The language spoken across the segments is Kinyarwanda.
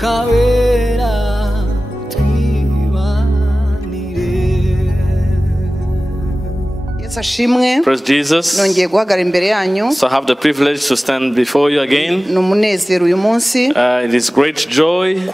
caverá Praise Jesus. So I have the privilege to stand before you again. Uh, it is great joy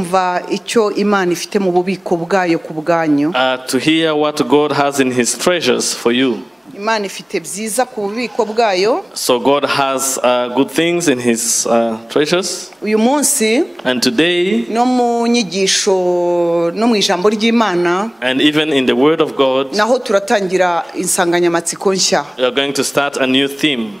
uh, to hear what God has in His treasures for you. Imana ifite byiza ku bubiko bwayo So God has uh, good things in His uh, treasures. uyu munsi And today, no mu nyigisho no mu ijambo ry'imana and even in the Word of God, naho turatangira insanganyamatsiko nshya we are going to start a new theme.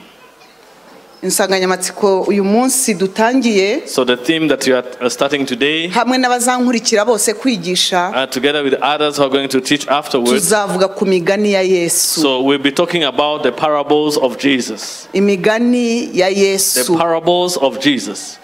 Insanganyamatsiko uyu munsi dutangiye So the theme that you are uh, starting today, hamwe n'abazankurikira bose kwigisha uh, together with others who are going to teach afterwards. tuzavuga ku migani ya yesu So we'll be talking about the parables of Jesus. imigani ya The yesu parables of Jesus.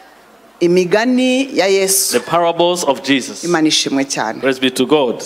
imigani ya The yesu parables of Jesus. imana ishimwe cyane Praise be to God.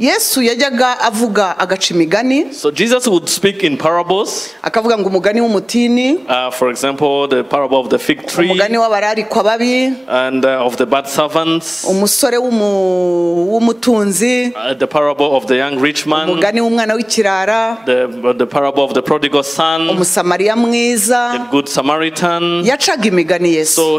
Yesu yajyaga avuga agaca imigani So Jesus would speak in parables. akavuga ngo umugani w'umutini Uh, for example, the parable of the fig tree umugani w'abararikwa babi and uh, of the bad servants. umusore w'umu- w'umutunzi Uh, the parable of the young rich man. umugani w'umwana w'ikirara The, the parable of the prodigal son. umusamariya mwiza The good Samaritan. yacaga imigani yesu So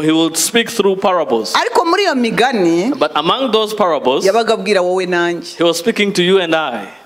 he would speak through parables. ariko muri iyo migani But among those parables, yabaga abwira wowe nanjye he was speaking to you and I.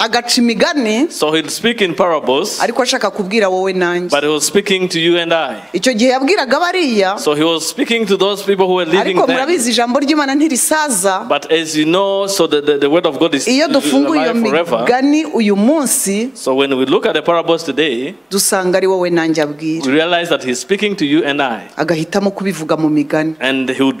agaca imigani So he'll speak in parables, ariko ashaka kubwira wowe nanjye but he was speaking to you and I. icyo gihe yabwiraga bariya So he was speaking to those people who were living ariko there. murabizi ijambo ry'imana ntirisaza But as you know, so the, the, the word of God is, iyo dufunguye iyo forever. migani uyu munsi So when we look at the parables today, dusanga ari wowe nanjye abwira we realize that he's speaking to you and I. agahitamo kubivuga mu migani And he would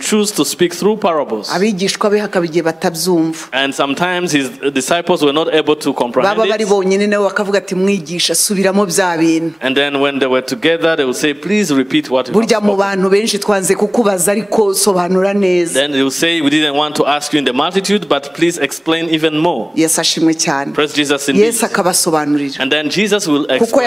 choose to speak through parables. abigishwa be hakaba igihe batabyumva And sometimes his disciples were not able to comprehend baba bari it. bonyine nawe bakavuga ati mwigisha subiramo bya bintu And then when they were together, they would say, Please repeat what you burya mu spoken. bantu benshi twanze kukubaza ariko sobanura neza Then they would say, We didn't want to ask you in the multitude, but please explain even more. yesu ashimwe cyane Praise Jesus indeed. akabasobanurira And then Jesus will kuko explain to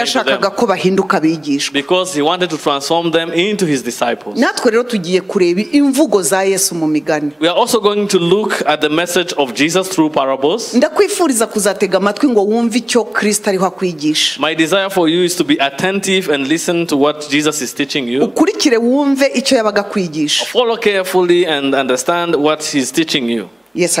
yashakaga them ko bahinduka abigishwa because he wanted to transform them into his disciples. natwe rero tugiye kureba imvugo za yesu mu migani We are also going to look at the message of Jesus through parables. ndakwifuriza kuzatega amatwi ngo wumve icyo kristo ariho akwigisha My desire for you is to be attentive and listen to what Jesus is teaching you. ukurikire wumve icyo yabaga akwigisha Follow carefully and understand what he's teaching you yesu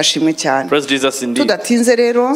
ashimwe cyane. Tudatinze rero.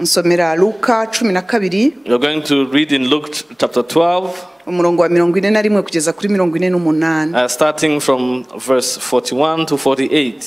Nsomera luka cumi na kabiri. umurongo wa mirongo ine na rimwe kugeza kuri mirongo ine n'umunani.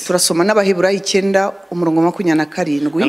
turasoma n'abaheburayo icyenda umurongo makumyabiri na karindwi.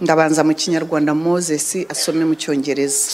Ndabanza mu kinyarwanda mozesi asome mu cyongereza.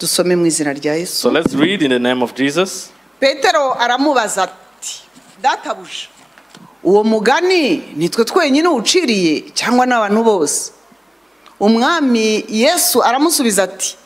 Dusome mu izina rya yesu. Petero aramubaza ati databuja uwo mugani nitwe twenyine uwuciriye cyangwa n'abantu bose? Umwami yesu aramusubiza ati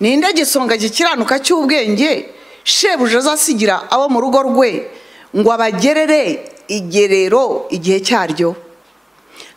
ninde gisonga gikiranuka cy'ubwenge? Shebuja azasigira abo mu rugo rwe ngo abagerere igerero igihe cyaryo.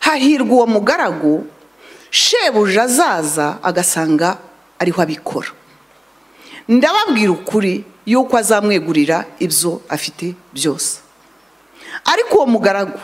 Hahirwa uwo mugaragu shebuja azaza agasanga ariho abikora. Ndababwira ukuri yuko azamwegurira ibyo afite byose. Ariko uwo mugaragu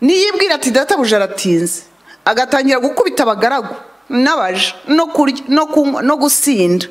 niyibwira ati databuja aratinze agatangira gukubita abagaragu n'abaja no kurya no kunywa no gusinda.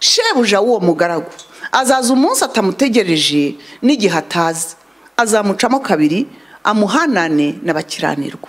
Shebuja w'uwo mugaragu azaza umunsi atamutegereje n'igihe atazi. Azamucamo kabiri amuhanane n'abakiranirwa.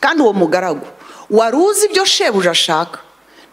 Kandi uwo mugaragu wari uzi ibyo shebuja ashaka.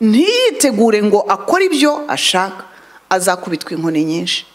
Ntiyitegure ngo akore ibyo ashaka. Azakubitwa inkoni nyinshi.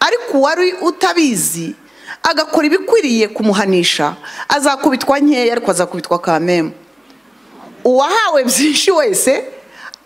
Ariko uwari utabizi agakora ibikwiriye kumuhanisha. Azakubitwa nkeya ariko azakubitwa kamemu uwahawe byinshi wese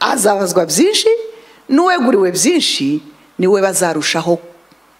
azabazwa byinshi n'uweguriwe byinshi ni we bazarushaho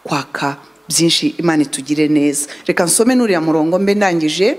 kwaka byinshi imana itugire neza. Reka nsome n'uriya murongo mbe ndangije.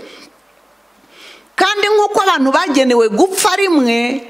Kandi nk'uko abantu bagenewe gupfa rimwe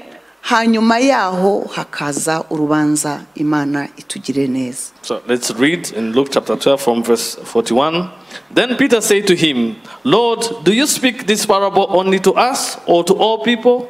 hanyuma yaho hakaza urubanza imana itugire neza So let's read in Luke chapter 12 from verse 41. Then Peter said to him, Lord, do you speak this parable only to us or to all people?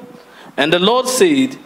And the Lord said,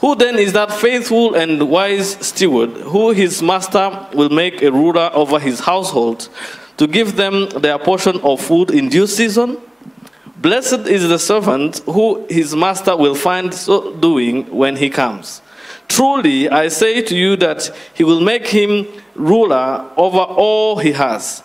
Who then is that faithful and wise steward, who his master will make a ruler over his household, to give them their portion of food in due season? Blessed is the servant who his master will find so doing when he comes. Truly, I say to you that he will make him ruler over all he has.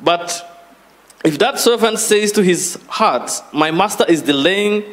But if that servant says to his heart, My master is delaying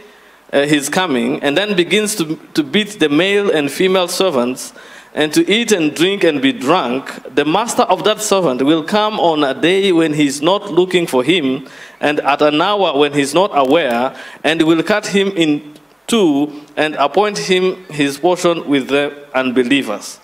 uh, his coming, and then begins to, to beat the male and female servants, and to eat and drink and be drunk, the master of that servant will come on a day when he is not looking for him, and at an hour when he is not aware, and will cut him in two and appoint him his portion with the unbelievers.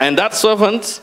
And that servant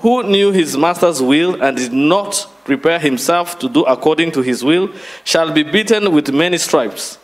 who knew his master's will and did not prepare himself to do according to his will shall be beaten with many stripes.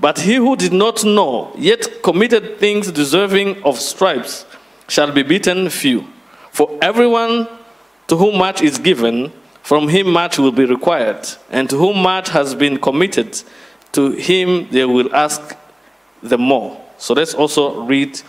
But he who did not know, yet committed things deserving of stripes, shall be beaten few. For everyone to whom much is given, from him much will be required, and to whom much has been committed, to him they will ask the more. So let's also read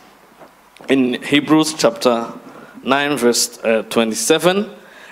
in Hebrews chapter 9, verse uh, 27.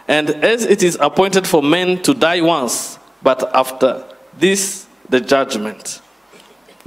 And as it is appointed for men to die once, but after this, the judgment.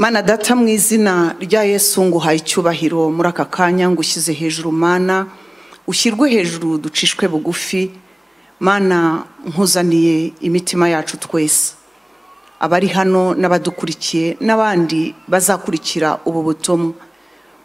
Mana data mu izina rya yesu nguhaye icyubahiro muri aka kanya ngo ushyize hejuru mana ushyirwe hejuru ducishwe bugufi. Mana nkuzaniye imitima yacu twese. Abari hano n'abadukurikiye n'abandi bazakurikira ubu butumwa.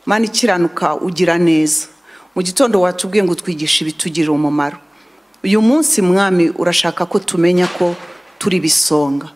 Mana ikiranuka ugira neza. Mu gitondo watubwiye ngo twigishe ibitugirira umumaro. Uyu munsi mwami urashaka ko tumenya ko turi ibisonga.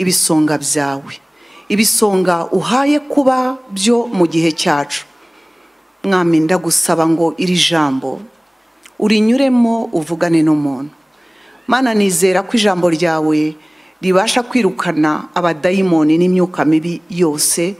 Ibisonga byawe. Ibisonga uhaye kuba byo mu gihe cyacu. Mwami ndagusaba ngo iri jambo urinyuremo uvugane n'umuntu. Mana nizera ko ijambo ryawe ribasha kwirukana abadayimoni n'imyuka mibi yose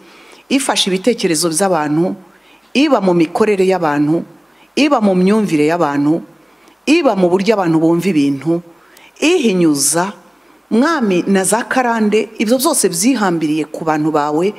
ifashe ibitekerezo by'abantu iba mu mikorere y'abantu iba mu myumvire y'abantu iba mu buryo abantu bumva ibintu ihinyuza mwami na za karande ibyo byose byihambiriye ku bantu bawe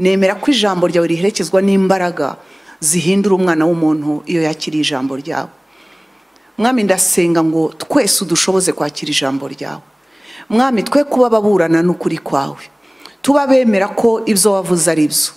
nemera ko ijambo ryawe riherekezwa n'imbaraga zihindura umwana w'umuntu iyo yakiriye ijambo ryawe. Mwami ndasenga ngo twese udushoboze kwakira ijambo ryawe. Mwami twe kuba ababurana n'ukuri kwawe. Tuba bemera ko ibyo wavuze ari byo.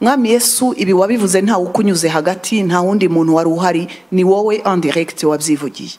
Mwami yesu ibi wabivuze ntawe ukunyuze hagati nta wundi muntu wari uhari ni wowe andiregiti wabyivugiye.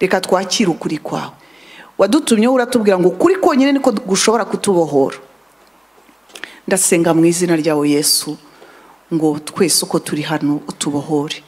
Reka twakire ukuri kwawe. Wadutumyeho uratubwira ngo ukuri konyine niko gushobora kutubohora. Ndasenga mu izina ryawe yesu ngo twese uko turi hano utubohore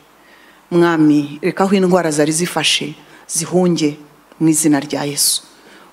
mwami reka aho indwara zari zifashe zihunge mu izina rya yesu.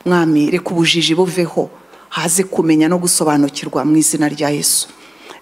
Mwami reka ubujiji buveho haze kumenya no gusobanukirwa mu izina rya yesu.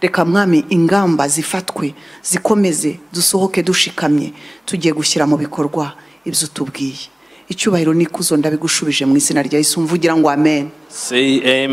Reka mwami ingamba zifatwe zikomeze dusohoke dushikamye tugiye gushyira mu bikorwa ibyo utubwiye. Icyubahiro n'ikuzo ndabigushubije mu izina rya yesu mvugira ngo amen.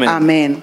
Amen.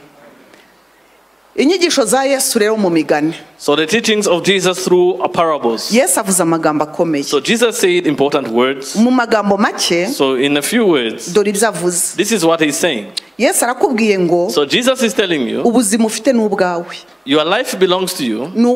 Inyigisho za yesu rero mu migani. So the teachings of Jesus through parables. yesu avuze amagambo akomeye So Jesus said important words. mu magambo make So in a few words, dore ibyo avuze this is what he's saying. yesu arakubwiye ngo So Jesus is telling you, ubuzima ufite ni ubwawe your life belongs to you. ni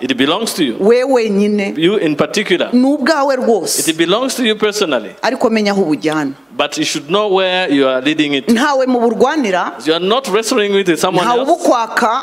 It belongs to you. we wenyine You in particular. ni ubwawe rwose It belongs to you personally. ariko menya aho ubujyana But you should know where you are leading it. ntawe mu burwanira You are not wrestling with it someone else.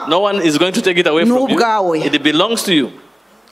No one is going to take it away from you. ubwawe. It belongs to you.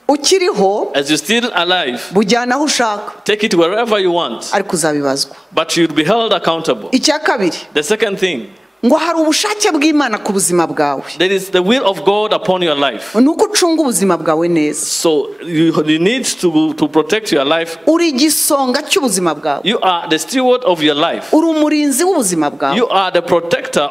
ukiriho As you're still alive, bujyana aho ushaka take it wherever you want. ariko uzabibazwa But you'll be held accountable. icya kabiri The second thing, ngo hari ubushake bw'imana ku buzima bwawe there is the will of God upon your life. ni uko ucunga ubuzima bwawe neza So you, you need to, to protect your life. uri igisonga cy'ubuzima bwawe You are the steward of your life. uri umurinzi w'ubuzima bwawe You are the protector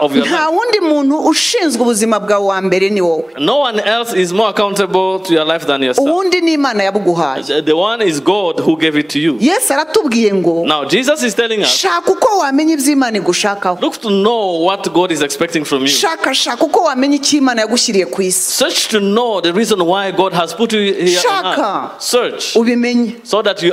of your nta life. wundi muntu ushinzwe ubuzima bwawe wa mbere ni wowe No one else is more accountable to your life than yourself. uwundi ni imana yabuguhaye The one is God who gave it to you. yesu aratubwiye ngo Now, Jesus is telling us shaka uko wamenya ibyo imana igushakaho look to know what what God is expecting from you. shaka shaka uko wamenya icyo imana yagushyiriye ku isi Search to know the reason why God has put you here on Shaka. earth. Search ubimenye so that you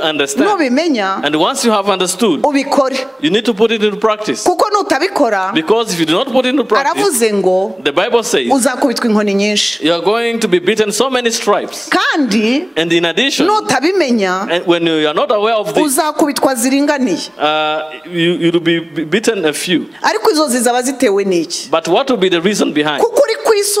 understand. nubimenya And once you have understood, ubikore you need to put it into practice. kuko nutabikora Because if you do not put it into practice, aravuze ngo the Bible says uzakubitwa inkoni nyinshi you are going to be beaten so many stripes. kandi And in addition, nutabimenya and when you are not aware of this, uzakubitwa ziringaniye uh, you, you'll be beaten a few. ariko izo zizaba zitewe n'iki But what will be the reason behind? kuko uri ku isi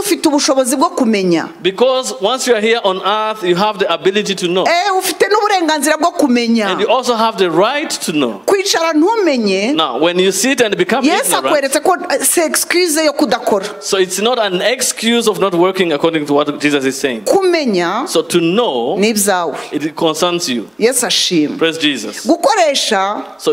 ufite ubushobozi bwo kumenya Because once you are here on earth, you have the ability to know. Eh, ufite n'uburenganzira bwo kumenya And you also have the right to know. kwicara ntumenye Now, when you sit and become yesu akweretse ko eh, si excuse yo kudakora so it's not an excuse of not working according to what Jesus is saying. kumenya So to know, ni ibyawe it concerns you. yesu ashima Praise Jesus. gukoresha So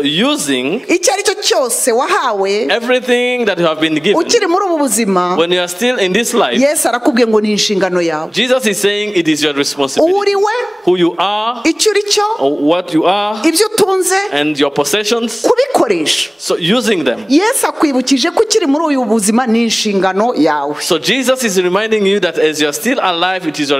using icyo ari cyo cyose wahawe everything that you have been given, ukiri muri ubu buzima when you are still in this life, yesu arakubwiye ngo ni inshingano yawe Jesus is saying it is your responsibility. uri we Who you are, icyo uri cyo or what you are, ibyo utunze and your possessions. kubikoresha So using them. yesu akwibukije ko ukiri muri uyu buzima ni inshingano yawe So Jesus is reminding you that as you are still alive, it is your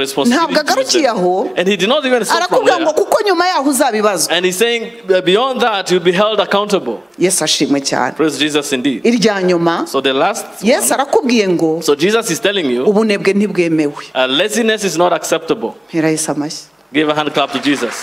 responsibility. ntabwo agarukiye aho And he did not even stop arakubwira ngo kuko nyuma yaho uzabibazwa And he's saying beyond that, you'll be held accountable. yesu ashimwe cyane Praise Jesus indeed. irya nyuma So the last yesu arakubwiye ngo So Jesus is telling you ubunebwe ntibwemewe uh, laziness is not acceptable. mpera yesu amashyi Give a hand clap to Jesus.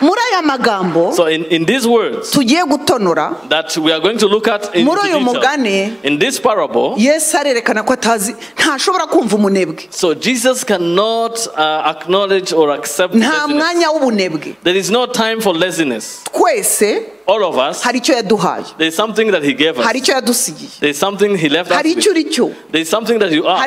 muri aya magambo So in, in these words tugiye gutonora that we are going to look at in, muri uyu mugani in this parable, yesu arerekana ko atazi ntashobora kumva umunebwe so Jesus cannot uh, acknowledge or accept nta laziness. mwanya w'ubunebwe There is no time for laziness. twese All of us, hari icyo yaduhaye there is something that He gave us. icyo yadusigiye There is something He left us hari with. uri cyo There is something that you are.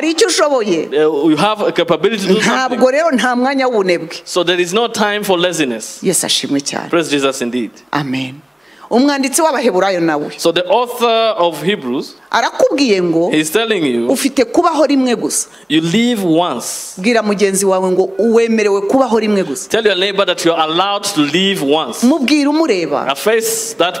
ushoboye Uh, You have a capability to do something. ntabwo rero nta mwanya w'ubunebwe So there is no time for laziness. Yes, ashimwe cyane Praise Jesus indeed. amen umwanditsi w'abaheburayo nawe So the author of Hebrews arakubwiye ngo is telling you ufite kubaho rimwe gusa you live once. bwira mugenzi wawe ngo uwemerewe kubaho rimwe gusa Tell your neighbor that you're allowed to live once. mubwira umureba face that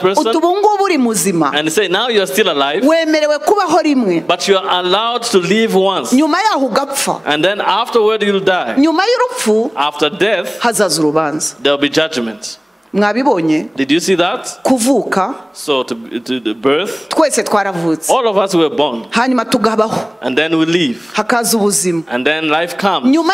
person ubu ngubu uri muzima and say, now you're still alive, wemerewe kubaho rimwe but you're allowed to live once. nyuma yaho ugapfa And then afterward you'll die. nyuma y'urupfu After death, hazaza urubanza there'll be judgment. Mwabibonye? Did you see that? kuvuka? So to, to the birth, twese twaravutse. All of us were born, hanyuma tugabaho. And then we live, hakaza ubuzima. And then life comes. nyuma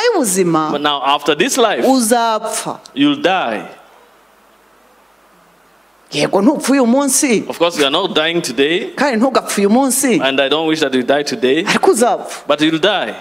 y'ubuzima But now after this life, uzapfa. you'll die. yego ntupfa uyu munsi Of course, you are not dying today, kandi ntugapfa uyu munsi and I don't wish that you die today, ariko uzapfa. But you'll die.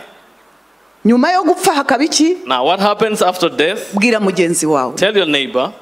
nyuma yo gupfa hakaba iki? Now, what happens after death? bwira mugenzi wawe. Tell your neighbor,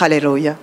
Aleluia.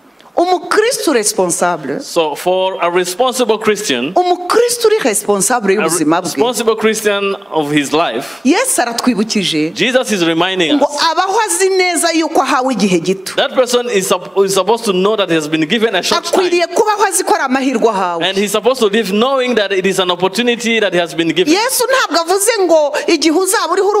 Umukristo responsable. So for a responsible Christian, umukristu uri responsable a y'ubuzima bwe. responsible Christian of his life, yesu aratwibukije. Jesus is reminding ngo us abaho azi neza yuko ahawe igihe gito. that person is, is supposed to know that he has been given a short time. akwiriye kubaho azi ko ari amahirwe ahawe. And he's supposed to live knowing that it is an opportunity that he has been given. yesu ntabwo avuze ngo igihe uzaba uriho uri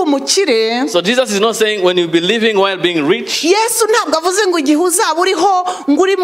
umukire. So Jesus is not saying when you'll be living while being rich, yesu ntabwo avuze ngo igihe uzaba uriho ngo uri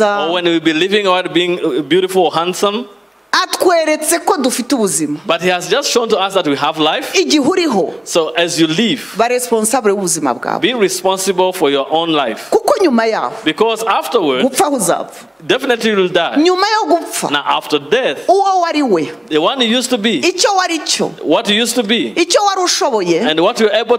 Uh, oh, when we be living out being beautiful, handsome. Atweretse ko dufite ubuzima but he has just shown to us that we have life. igihe uriho So as you live, ba responsable y'ubuzima bwawe be responsible for your own life. kuko nyuma yaho Because afterward, gupfa uzapfa definitely you'll die. nyuma yo gupfa Now after death, uwo wari we the one you used to be, icyo wari cyo what you used to be, icyo wari ushoboye and what you're able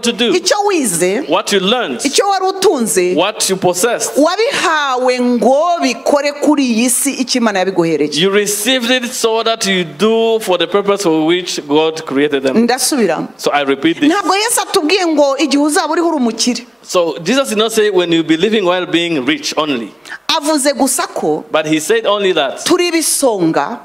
to do, icyo wize what you learned, icyo wari utunze what you possessed. wabihawe ngo bikore kuri iyi si icyo imana yabiguhereje You received it so that you do for the purpose for which God created them. ndasubiramo So I repeat this. ntabwo yesu atubwiye ngo igihe uzaba uriho uri umukire So Jesus did not say when you be living while being rich only, avuze gusa ko but he said only that turi ibisonga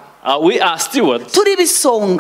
uh, we are stewards. turi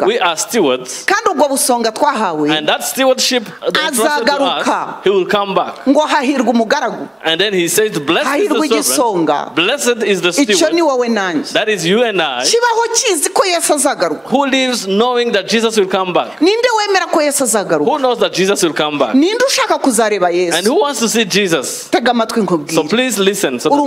We are stewards, kandi ubwo busonga twahawe and that stewardship that Azagaruka. he will come back. ngo hahirwa umugaragu And then he says, Blessed is hahirwa igisonga blessed is the icyo ni steward. wowe nanjye That is you and I, kibaho kizi ko yesu azagaruka who lives knowing that Jesus will come back. ninde wemera ko yesu azagaruka Who knows that Jesus will come back? ninde ushaka kuzareba And who wants to see Jesus? tega amatwi So please listen. So uri that-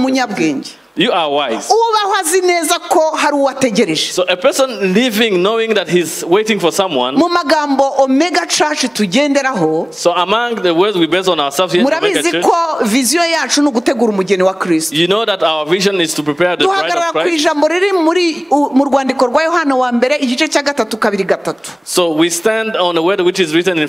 umunyabwenge You are wise. ubaho azi neza ko hari uwo ategereje So a person living knowing that he's waiting for someone. mu magambo omega church tugenderaho So among the words we base on ourselves here, in Omega murabizi Church, ko viziyo yacu ni ugutegura umugeni wa kirisito you know that our vision is to prepare the bride duhagarara of ku Christ. ijambo riri muri u- mu rwandiko rwa yohana wa mbere igice cya gatatu kabiri gatatu So we stand on a word which is written in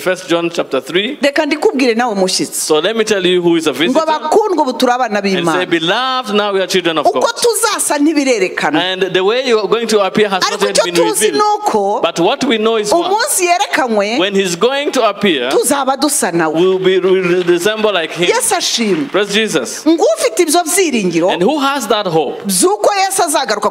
First John chapter 3. reka ndikubwire nawe mushyitsi So let me tell you who is a ngo visitor. bakundwa ubu turi abana And say, b'imana beloved, now we are children of uko God. tuzasa ntibirerekana And the way you are going to appear has not yet been revealed. But what we know is one. umunsi yerekanywe When he's going to appear, tuzaba dusa nawe we'll be we'll resemble like him. yesu ashimwe Praise Jesus. ufite ibyo byiringiro And who has that hope by'uko yesu azagaruka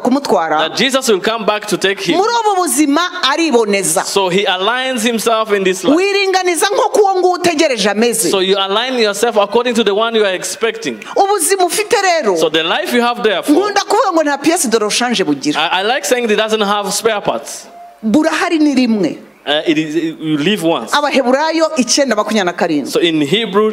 kumutwara that Jesus will come back to take him? muri ubu buzima ariboneza So he aligns himself in this life. wiringaniza nk'uko uwo nguwo utegereje ameze So you align yourself according to the one you are expecting. ubuzima ufite rero So the life you have therefore, nkunda kuvuga ngo nta piyesi de roshanje bugira I, I like saying it doesn't have spare parts. burahari ni rimwe Uh, it is you live once. abaheburayo icyenda makumyabiri na karindwi So in Hebrew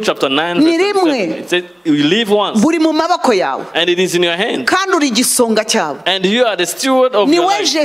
chapter 9, Ni verse rimwe. 27, it says you live once buri mu maboko yawe and it is in your hand. kandi uri igisonga cyabo And you are the steward of your life.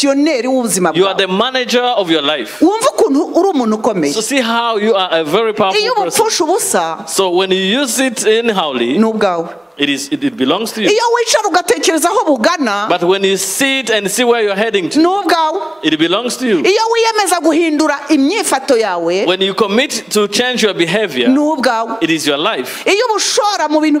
w'ubuzima You are bwawe the manager of your life. wumva ukuntu uri umuntu ukomeye So see how you are a very iyo powerful person. ubupfusha ubusa So when you use it ni ubwawe it is it, it belongs to you. iyo wicara ugatekereza aho bugana But when you sit and see where you're heading ni to, ubwawe it belongs to you. iyo wiyemeza guhindura imyifato yawe When you commit to change your ni behavior, ubwawe it is your life. iyo ubushora mu bintu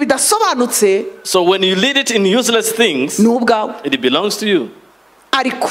bidasobanutse So when you lead it in useless things, ni ubwawe it belongs to you. Ariko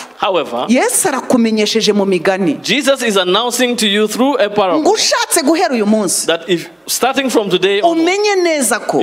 yesu arakumenyesheje mu migani. Ngo ushatse guhera uyu munsi. umenye neza ko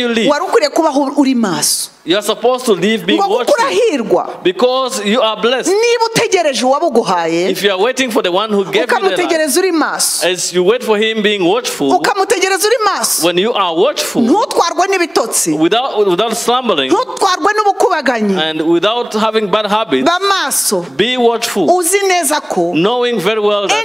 you live, wari ukwiriye kubaho uri maso. You are supposed to live being ngo kuko watchful. urahirwa because you are blessed. niba utegereje uwabuguhaye If you are waiting for the one who gave you the life, ukamutegereza uri maso. as you wait for him being watchful, ukamutegereza uri maso. when you are watchful, ntutwarwe n'ibitotsi. without without slumbering ntutwarwe n'ubukubaganyi. and without having bad habits, ba maso. be watchful, uzi neza ko knowing very well that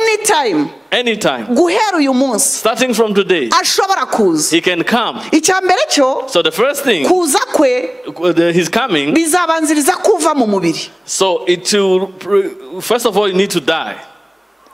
anytime anytime, guhera uyu munsi starting from today, ashobora kuza he can come. icya mbere cyo So the first thing, kuza kwe uh, his coming. bizabanziriza kuva mu mubiri So it will first of all you need to die.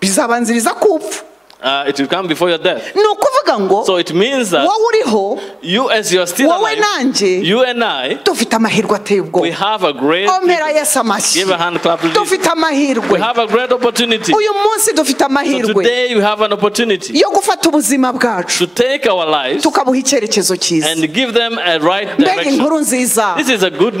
bizabanziriza kupfa Uh, it will come before your death. ni ukuvuga ngo So it means that wowe uriho you, as you are still wowe alive, nanjye you and I, dufite amahirwe ateye we ubwoba have a great. ompera yesu amashyi Give a hand clap Jesus. dufite We amahirwe have a great opportunity. uyu munsi dufite So amahirwe today we have an opportunity yo gufata ubuzima bwacu to take our lives tukabuha icyerekezo cyiza and give them a right mbega direction. inkuru nziza This is a good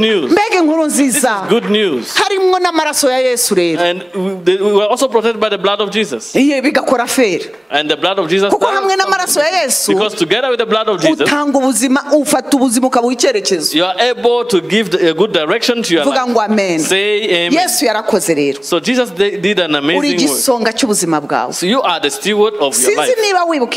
news. mbega inkuru This is nziza good news. harimo n'amaraso ya yesu rero And we we were also protected by the blood of Jesus. bigakora feri And the blood of Jesus. kuko hamwe n'amaraso ya yesu Because together with the blood of Jesus, utanga ubuzima ufata ubuzima ukabuha icyerekezo you are able to give a good direction to your life. ngo amen Say amen. yesu yarakoze rero So Jesus did an uri amazing work. igisonga cy'ubuzima bwawe So you are the steward of your sinzi life. niba wibuka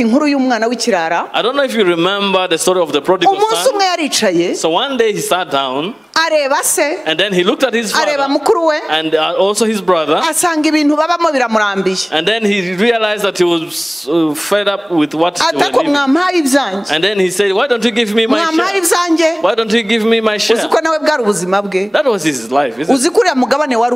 inkuru y'umwana w'ikirara I don't know if you remember the story of the prodigal umunsi son. umwe yaricaye So one day he sat down areba se and then he looked at his areba father mukuru we and uh, also his brother. asanga ibintu babamo biramurambiye And then he realized that he was uh, fed up with what atako mwampaye ibyanjye And then he said, Why don't you give me my mwampaye share? ibyanjye Why don't you give me my share? ko nawe bwari ubuzima bwe That was his life, isn't it? uriya mugabane wari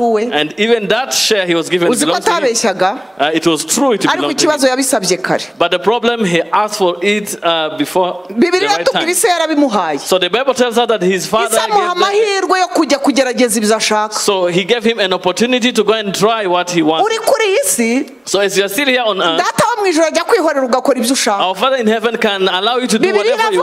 uwe And even that share he was given uzi to him. atabeshyaga Uh, it was true, it belonged to him. yabisabye kare But the problem, he asked for it uh, before the right time. ise yarabimuhaye So the Bible tells us that his father gave them, amahirwe yo kujya kugerageza ibyo ashaka so he gave him an opportunity to go and try what he wanted. uri kuri iyi si So as you are still here on earth, data wo mu ijoro ajya kwihorera ugakora ibyo ushaka our Father in heaven can allow you to do whatever you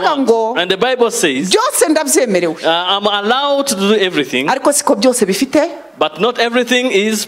want. And the Bible says, byose ndabyemerewe uh, I'm allowed to do everything, ariko siko byose bifite but not everything is,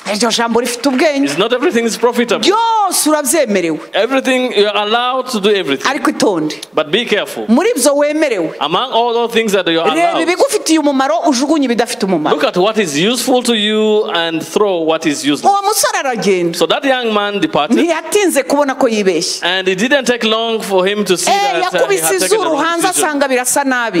iryo jambo rifite ubwenge. Is not everything is profitable. byose urabyemerewe Everything you're allowed to do everything, ariko itonde. But be careful. muri ibyo wemerewe. Among all those things that you're reba allowed, ibigufitiye umumaro ujugunye ibidafite umumaro. look at what is useful to you and throw what is useless. uwo musore aragenda. So that young man departed, ntiyatinze kubona ko yibeshye. And it didn't take long for him to see Eh, that uh, he yakubise had taken the izuru wrong hanze decision. asanga birasa nabi.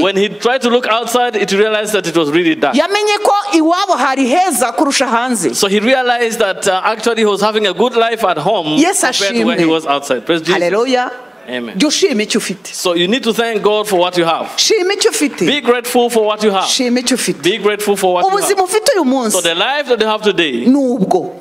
When he tried to look outside, it realized that it was really dark. yamenye ko iwabo hari heza kurusha hanze. So he realized that uh, actually he was having a good life at home Yes, compared to where he was outside. Praise Jesus. haleluya Amen. jya ushima icyo ufite So you need to thank God for what you have. shima icyo ufite Be grateful for what you have. shima icyo ufite Be grateful for what you have. So the life that you have today,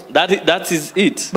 that is, that is it.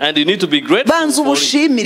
And you need to be grateful.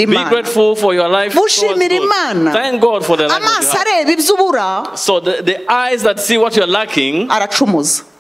Be grateful for your life. Thank God for the life that you have. areba ibyo ubura So the, the eyes that see what you're lacking,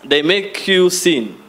they make you sin.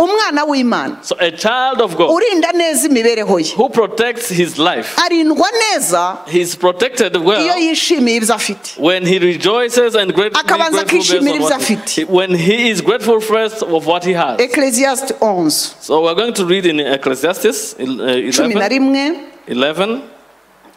Umwana w'imana. So a child of God urinda neza imibereho ye. who protects his life, arindwa neza he's protected iyo well yishimiye ibyo afite. When he rejoices and great, Akabanza akishimira ibyo afite. when he is grateful first of what he has. ecclesiastes 11 So we're going to read in Ecclesiastes uh, cumi na 11, rimwe. 11,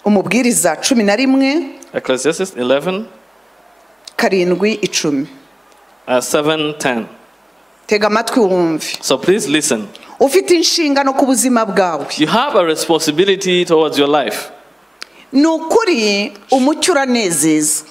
umubwiriza cumi na rimwe. Ecclesiastes 11, karindwi icumi. uh, 7, 10. Tega amatwi wumve So please listen. ufite inshingano ku buzima bwawe. You have a responsibility towards your life. ni ukuri umucyo uranezeza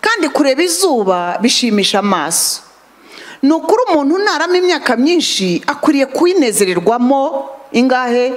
kandi kureba izuba bishimisha amaso. Ni ukuri umuntu unaramo imyaka myinshi akwiriye kuyinezererwamo ingahe?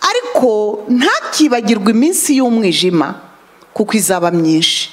Ariko ntakibagirwe iminsi y'umwijima kuko izaba myinshi.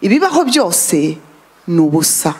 Ibibaho byose ni ubusa.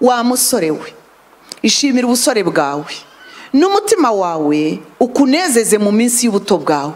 Wa musore we. Ishimira ubusore bwawe. N'umutima wawe ukunezeze mu minsi y'ubuto bwawe.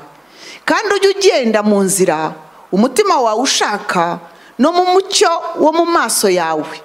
Kandi ujye ugenda mu nzira umutima wawe ushaka no mu mucyo wo mu maso yawe.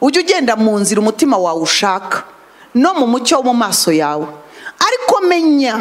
Ujye ugenda mu nzira umutima wawe ushaka no mu mucyo wo mu maso yawe. Ariko menya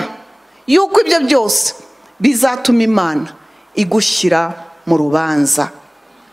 yuko ibyo byose bizatuma imana igushyira mu rubanza.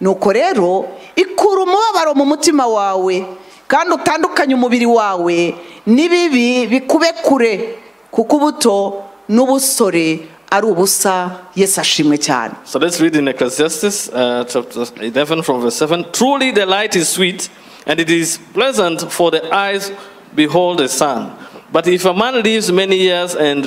Nuko rero ikura umubabaro mu mutima wawe kandi utandukanye umubiri wawe n'ibibi bikube kure kuko ubuto n'ubusore ari ubusa yesu ashimwe cyane So let's read in Ecclesiastes uh, chapter 11 from verse 7. Truly the light is sweet, and it is pleasant for the eyes behold the sun. But if a man lives many years and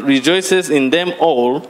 rejoices in them all,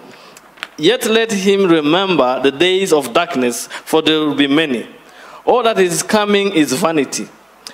yet let him remember the days of darkness, for there will be many. All that is coming is vanity.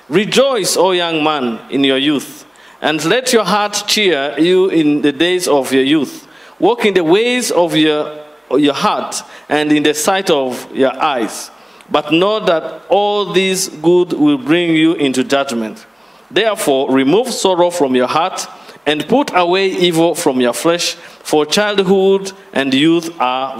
Rejoice, O young man, in your youth, and let your heart cheer you in the days of your youth. Walk in the ways of your, your heart and in the sight of your eyes. But know that all this good will bring you into judgment. Therefore, remove sorrow from your heart and put away evil from your flesh, for childhood and youth are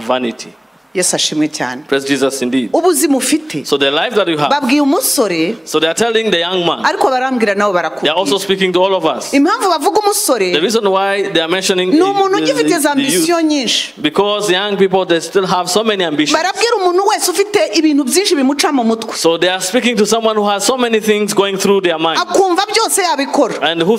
vanity. Yesu ashimwe cyane Praise Jesus indeed. ubuzima ufite So the life that you have. babwiye umusore So they are telling the young man. ariko barambwira nabo They are also speaking to all of us. impamvu bavuga umusore The reason why they are mentioning ni umuntu ugifite za ambisiyo nyinshi Because young people they still have so many ambitions. barabwira umuntu wese ufite ibintu byinshi bimuca mu mutwe So they are speaking to someone who has so many things going through their mind akumva byose yabikora and who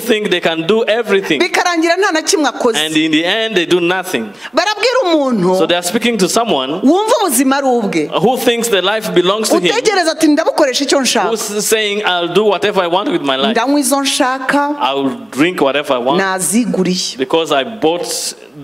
think they can do everything. bikarangira nta na kimwe akoze And in the end they do nothing. barabwira umuntu So they are speaking to someone wumva ubuzima ari ubwe who thinks the life belongs to him. utegereza ati ndabukoresha icyo nshaka Who's saying I'll do whatever I want with my life. ndanywa izo nshaka I'll drink whatever I want naziguriye because I bought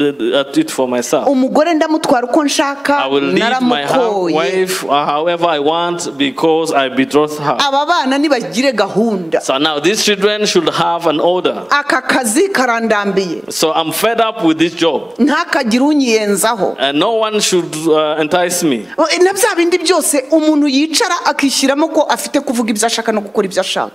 the, it for myself. umugore ndamutwara uko nshaka I will leave my naramukoye wife uh, however I want because I betrothed her. aba bana nibagire gahunda So now these children should have an order. aka kazi karandambiye So I'm fed up with this job ntakagire unyiyenzaho and no one should uh, entice me. na bya bindi byose umuntu yicara akishyiramo ko afite kuvuga ibyo ashaka no gukora ibyo ashaka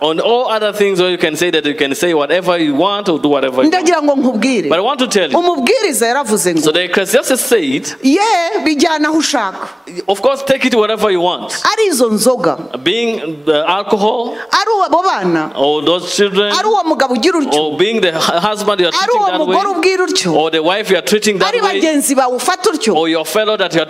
On all other things where you can say that you can say whatever you want or do whatever you want. ndagira ngo nkubwire But I want to tell you. umubwiriza yaravuze ngo So the Ecclesiastes said, ye bijyana aho ushaka of course, take it wherever you want. ari izo nzoga Being the alcohol ari abo bana or those children ari uwo mugabo ugira utyo or being the hu- husband you are ari treating uwo that mugore way ubwira utyo or the wife you are treating that ari way bagenzi bawe ufata utyo or your fellow that you are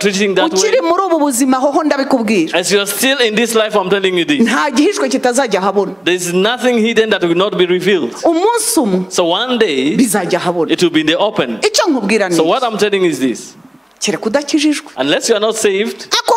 treating that ukiri way. muri ubu buzima hoho ndabikubwira As you are still in this life, I'm telling you this. nta gihishwe kitazajya ahabona There is nothing hidden that will not be revealed. umunsi umwe So one day bizajya ahabona it will be in the open. Nkubwira So what? I'm telling is this: kereka udakijijwe unless you are not saved, ako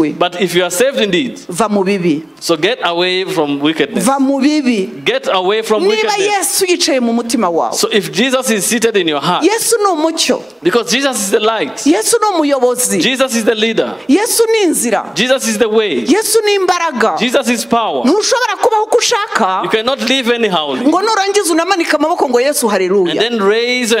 But if you are saved indeed, va mu bibi. so get away from wickedness. va mu bibi. Get away from niba wickedness. yesu yicaye mu mutima wawe. So if Jesus is seated in your heart, yesu ni umucyo. because Jesus is the light, yesu ni umuyobozi. Jesus is the leader, yesu ni inzira. Jesus is the way, yesu ni imbaraga. Jesus is power. ntushobora kubaho uko ushaka. You cannot live anyhow. Ngo nurangiza unamanika amaboko ngo yesu and then raise your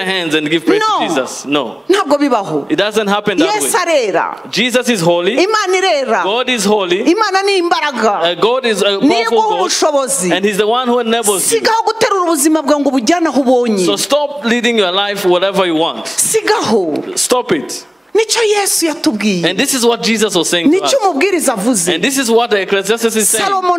hands and give praise No. to Jesus. No, ntabwo bibaho. It doesn't happen that yesu way. arera. Jesus is holy, imana irera God is holy, imana ni imbaraga uh, God is a niyo powerful iguha God, ubushobozi and He's the one who enables you. sigaho guterura ubuzima bwawe ngo ubujyane aho ubonye So stop leading your life whatever you want. sigaho Stop it. nicyo yesu yatubwiye And this is what Jesus was saying to nicyo us. umubwiriza avuze And this is what the Ecclesiastes is saying. salomo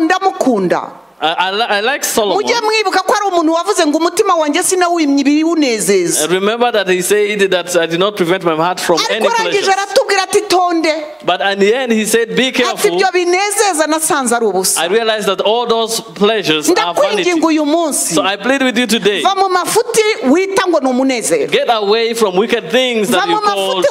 ndamukunda I, I, I like Solomon. mujye mwibuka ko ari umuntu wavuze ngo umutima wanjye sinawimye ibiwunezeza Remember that he said that I did not prevent my heart from any ariko arangije pleasure. aratubwira ati tonde But in the end, he said, Be ati careful. ibyo binezeza nasanze ari ubusa I realized that all those pleasures are vanity. ndakwinginga uyu munsi So I plead with you today va mu mafuti wita ngo ni umunezero get away from wicked things va that mu you call mafuti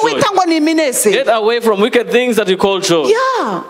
joy. wita ngo ni iminezero Get away from wicked things that you call joy. ya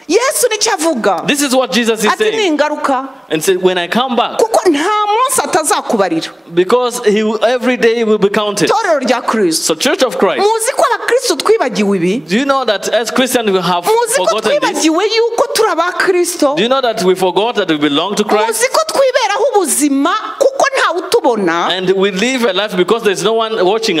yesu ni cyo avuga This is what Jesus is ati saying. ingaruka And said, When I come back, kuko nta munsi atazakubarira. because he every day will be counted. itorero rya kirisito So, Church of Christ, muzi ko abakristo twibagiwe ibi? do you know that as Christians we have muzi ko twibagiwe yuko turi abakristo Do you know that we forgot that we belong to Christ? muzi ko twiberaho ubuzima kuko ntawe utubona. And we live a life because there's no one watching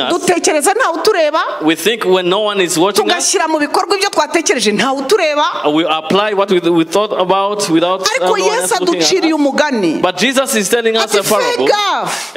us. dutekereza ntawe utureba We think when no one is watching us, tugashyira mu bikorwa ibyo twatekereje ntawe utureba we apply what we, we thought about without uh, ariko yesu aduciriye umugani. But Jesus is telling us a parable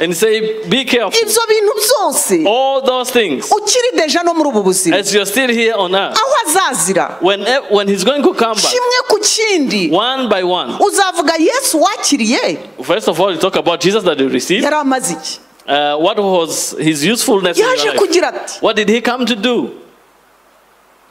and say, Be careful. ibyo bintu byose. All those things, ukiri deja no muri ubu buzima. As you're still here on earth, aho azazira. When, when He's going to come back, kimwe ku kindi. One by one, uzavuga yesu wakiriye. First of all, you talk about Jesus that you received. iki Uh, what was His usefulness in yaje your life? kugira ati What did He come to do?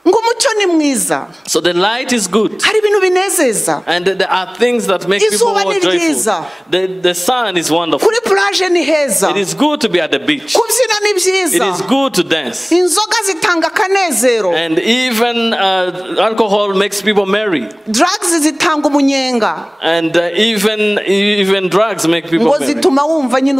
Ngo umucyo ni mwiza So the light is good. hari ibintu binezeza And there are things that make people more joyful. The, the sun is wonderful. kuri plage ni heza It is good to be at the beach. kubyina ni It byiza is good to dance. inzoga zitanga akanezero And even uh, alcohol makes people merry. drugs zitanga umunyenga And uh, even even drugs make people ngo zituma wumva nyine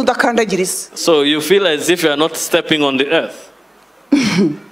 udakandagira isi So you feel as if you are not stepping on the earth.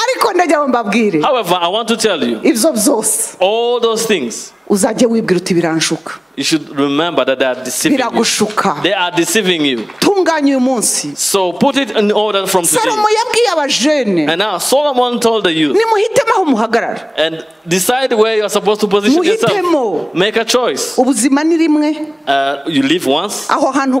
ariko ndagira ngo mbabwire. However, I want to tell you, ibyo byose. all those things, uzajya wibwira uti biranshuka. You should remember that they are deceiving you. They are deceiving you. tunganya uyu munsi So put it in order from today. salomo yabwiye abajene And now Solomon told the youth, nimuhitemo aho muhagarara and decide where you are supposed to position yourself. muhitemo Make a choice. ubuzima ni rimwe Uh, you live once, aho hantu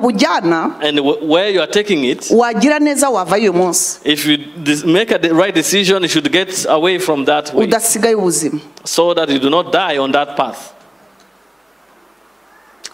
bujyana and w- where you are taking it, wagira neza wavayo uyu munsi if you dis- make a de- right decision, you should get away from that way udasigaye ubuzima so that you do not die on that path.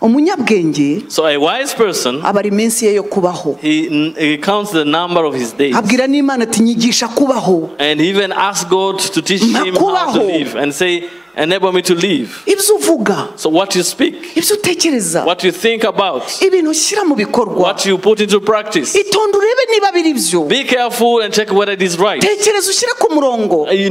Umunyabwenge So a wise person, abara iminsi ye yo kubaho. he, he counts the number of his days. abwira n'imana ati nyigisha kubaho. And he even asks God to teach him how to live and say, enable me to live. ibyo uvuga So what you speak, ibyo utekereza what you think about, ibintu ushyira mu bikorwa what you put into practice. itonde urebe niba biri byo Be careful and check whether it is right. tekereza ushyire ku murongo You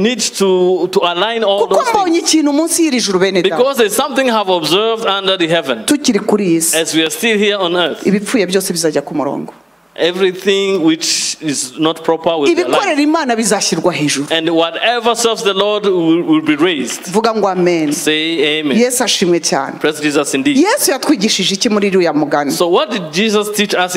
need to, to align all those things. mbonye ikintu munsi y'iri juru bene Because there's something I have observed under the heaven. tukiri kuri iyi si As we are still here on earth, ibipfuye byose bizajya ku murongo everything which is not proper will be aligned. ibikorera imana bizashyirwa hejuru And whatever serves the Lord will, will be raised. vuga ngo amen Say amen. yesu ashimwe cyane Praise Jesus indeed. yesu yatwigishije iki muri iriya mugani So what did Jesus teach us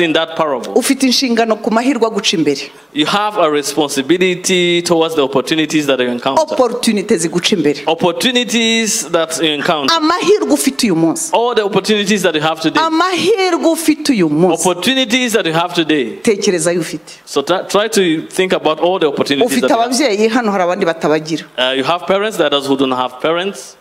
in that parable? ufite inshingano ku mahirwe aguca imbere You have a responsibility towards the opportunities that you encounter. ziguca imbere Opportunities that you encounter. amahirwe ufite uyu munsi All the opportunities that you have today. amahirwe ufite uyu munsi Opportunities that you have today. Tekereza ayo ufite So try, to think about all the opportunities ufite you ababyeyi hano hari abandi batabagira Uh, you have parents, there are those who don't have parents.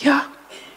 Ya.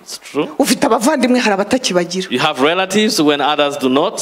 It's true. ufite abavandimwe hari abatakibagira You have relatives when others do not.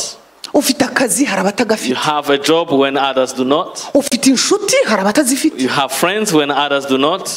ufite akazi hari You abatagafite have a job when others do not. ufite inshuti hari abatazifite You have friends when others do not.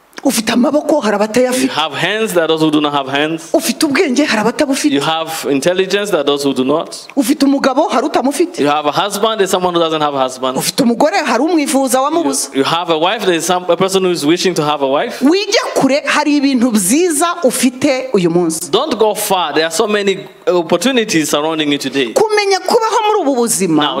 Ufite amaboko hari You abatayafite have hands, there are those who do not have hands. ufite ubwenge hari abatabufite You have intelligence, there are those who do not. ufite umugabo hari utamufite You have a husband, there's someone who doesn't have a husband. ufite umugore hari umwifuza wamubuzawijya You have a wife, there's some, a person who is wishing to have a wife. wijya kure hari ibintu byiza ufite uyu munsi Don't go far. There are so many opportunities surrounding you today. kumenya kubaho ubu buzima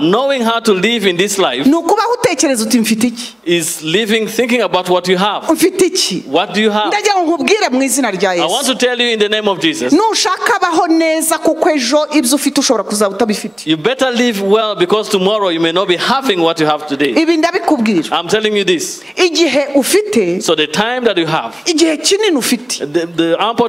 knowing how to live in this life ni ukubaho utekereza uti mfite iki is living thinking about what you have. mfite iki What do you have? ndagira ngo nkubwire mu izina rya I want to tell you in the name of Jesus. nushaka abaho neza kuko ejo ibyo ufite ushobora kuzaba utabifite You better live well because tomorrow you may not be having what you have today. ibi ndabikubwira I'm telling you this. igihe ufite So the time that you have, igihe kinini ufite the, the ample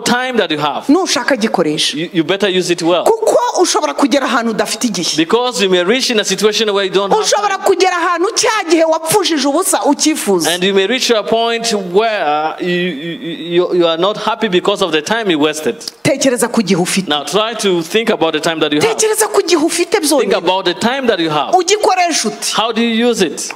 time that you have, nushaka gikoresha you, you better use it well. kuko ushobora kugera ahantu udafite igihe Because you may reach in a situation where you don't ushobora kugera ahantu cya gihe wapfushije ubusa ucyifuza And you may reach a point where you, you, you, you are not happy because of the time you wasted. tekereza ku gihe ufite Now try to think about the time that you have. tekereza ku gihe ufite Think byonyine about the time that you have. ugikoresha uti How do you use it?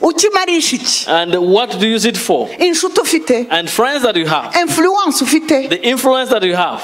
ukimarisha iki And what do you use it for? inshuti ufite And friends that you have. influence ufite The influence that you have.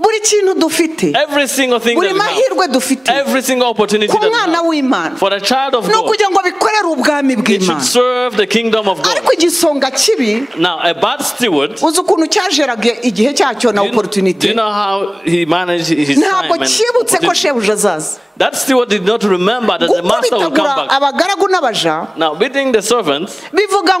Buri kintu dufite Every single thing buri mahirwe dufite Every single opportunity ku mwana w'imana For the child of ni God. ukugira ngo bikorere ubwami It bw'imana serve the kingdom of God. ariko igisonga kibi Now, a bad steward, uzi ukuntu cyajeraga igihe cyacyo na you, do opportunity you know how he managed his ntabwo time? And cyibutse ko opportunity? shebuja azaza that steward did not remember that the master will come back. abagaragu n'abaja Now, beating the servants, bivuga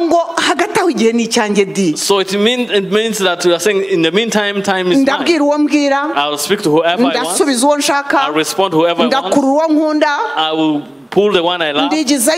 ngo hagati aho igihe ni icyanjye di so it, mean, it means that we are saying, in the meantime, time is mine. ndabwira uwo mbwira I'll speak to whoever I want. ndasubiza uwo I'll respond to whoever I want. ndakurura uwo nkunda I will pull the one I love.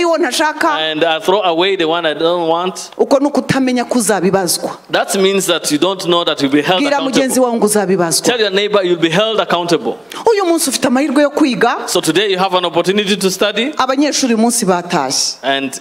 uwo ntashaka And I throw away the one I don't want. uko ni ukutamenya ko uzabibazwa That means that you don't know that you'll be held bwira mugenzi accountable. wawe ngo uzabibazwa Tell your neighbor you'll be held accountable. uyu munsi ufite amahirwe yo kwiga So today you have an opportunity to study, abanyeshuri uyu munsi batashye and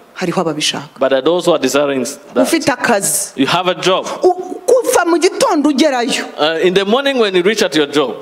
hariho ababishaka But there are those who are desiring that. ufite akazi You have a job. Kuva mu gitondo ugerayo Uh, in the morning when you reach at your job,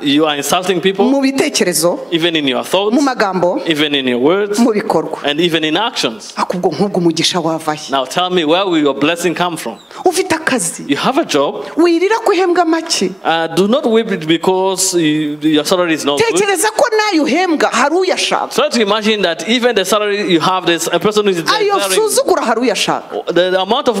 you are insulting people, mu bitekerezo even in your mu thoughts, magambo even in your words, mu bikorwa and even in actions. akubwo nk'ubwo umugisha wavaye Now tell me, where will your blessing come from? ufite akazi You have a job. wirira kuhembwa uhembwa make Uh, do not weep it because you, your salary is not good. tekereza ko nayo uhembwa hari uyashaka Try to imagine that even the salary you have, there's a person who is ayo desiring usuzugura hari uyashaka the amount of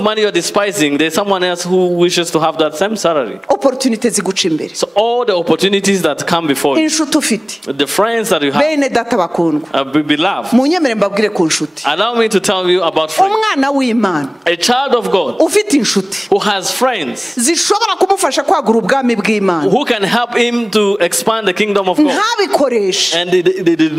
money you're despising. There's someone else who wishes to have that same salary. oporutunite ziguca imbere So all the opportunities that come before you, inshuti ufite the friends that you have, bene data bakundwa uh, be beloved. munyemere mbabwire ku nshuti Allow me to tell you about friends. umwana w'imana A child of God ufite inshuti who has friends zishobora kumufasha kwagura ubwami bw'imana who can help him to expand the kingdom of God. ntabikoreshe And they, they did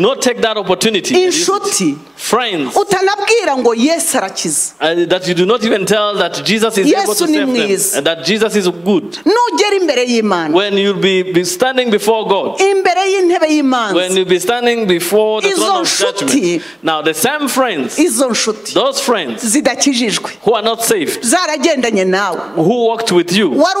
not take that opportunity. They inshuti Friends utanabwira ngo yesu arakiza uh, that you do not even tell that Jesus is able to save them and that Jesus is good. nugera imbere y'imana. When you'll be, be standing before God, imbere y'intebe when you'll be standing before the throne of judgment. Now, the same friends, izo nshuti. those friends zidakijijwe. who are not saved, zaragendanye nawe. who walked with you, wari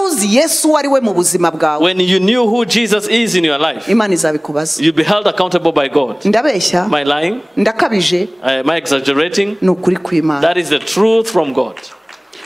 uzi yesu uwo ari we mu buzima bwawe. when you knew who Jesus is in your life, imana izabikubaza you'll be held accountable by God. ndabeshya. Am I lying? ndakabije. Uh, am I exaggerating? ni ukuri kw'imana That is the truth from God.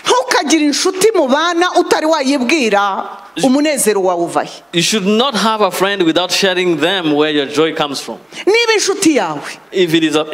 ntukagire inshuti mubana utari wayibwira umunezero wawe uvahe You should not have a friend without sharing them where your joy comes from. niba inshuti yawe If it is a,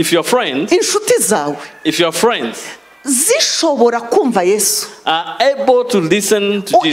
if your friends, inshuti zawe if your friends zishobora kumva yesu. Are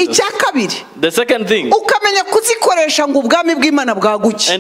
icya kabiri ukamenya kuzikoresha ngo ubwami bw'imana bwaguke. Are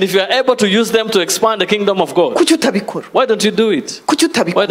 kuki utabikora? Kuki utabikora?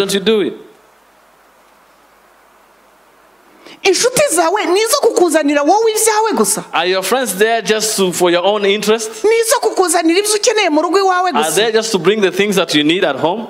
Inshuti zawe ni izo kukuzanira wowe ibyawe gusa. Are your friends there just to, for your own interest? ni izo kukuzanira ibyo ukeneye mu rugo iwawe Are gusa. they just to bring the things that you need at home?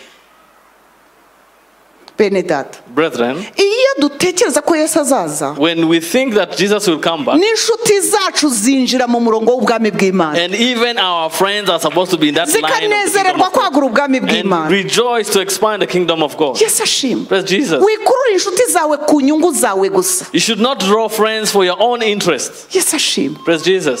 Bene data Brethren, iyo dutekereza ko yesu azaza when we think that Jesus will come back, n'inshuti zacu zinjira mu murongo w'ubwami bw'imana and even our friends are supposed to be in that line of the kingdom zikanezererwa kwagura ubwami bw'imana rejoice to expand the kingdom of God. yesu ashimwe Praise Jesus. wikurura inshuti zawe ku nyungu zawe gusa You should not draw friends for your own interest. yesu ashimwe Praise Jesus.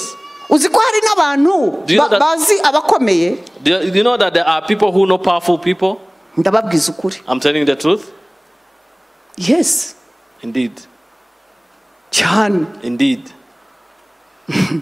uzi ko hari n'abantu Do you know ba- that- bazi abakomeye do you know that there are people who know powerful people? Ndababwiza ukuri I'm telling you the truth. yes Indeed. cyane Indeed.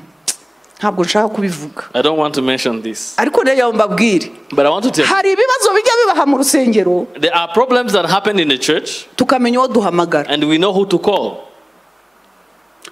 ntabwo nshaka kubivuga I don't want to mention this. ariko rero mbabwire But I want to tell hari ibibazo bijya bibaha mu rusengero there are problems that happen in the church, tukamenya uwo duhamagara and we know who to call.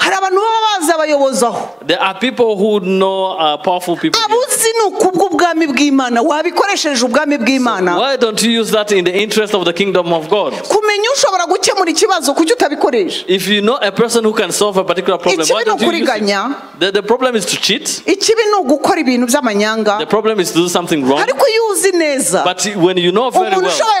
Hari abantu baba bazi abayobozi There are people who know uh, powerful people. abo ni ukubw'ubwami bw'imana wabikoresheje ubwami bw'imana Why don't you use that in the interest of the kingdom of God? kumenya ushobora gukemura ikibazo kuki utabikoresha If you know a person who can solve a particular problem, why don't you use it? The, the problem is to cheat. ikibi ni ugukora ibintu by'amanyanga The problem is to do something wrong. ariko iyo uzi neza But when you know very umuntu well, ushoboye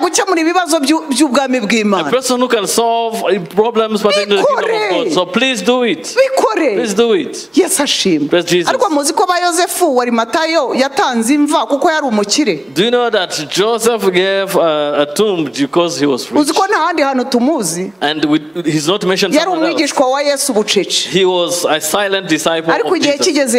gukemura ibibazo by'u- by'ubwami a person who can solve problems pertaining to the kingdom of God. So please do it. Bikore Please do it. yesu ashimwe Praise Jesus. ariko muzi ko ba yosefu wari matayo yatanze imva kuko yari umukire Do you know that Joseph gave uh, a tomb because he was rich? uzi ko nta handi hantu tumuzi And we, he's not mentioned yari somewhere else. umwigishwa wa yesu bucece He was a silent disciple ariko of igihe Jesus. kigeze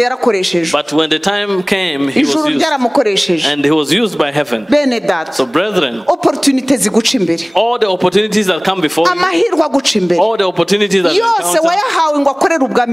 yarakoreshejwe But when the time came, he was ijuru used. ryaramukoresheje And he was used by heaven. bene data So, brethren, oporutunite ziguca imbere all the opportunities that come before you, amahirwe aguca imbere all the opportunities that you yose encounter, wayahawe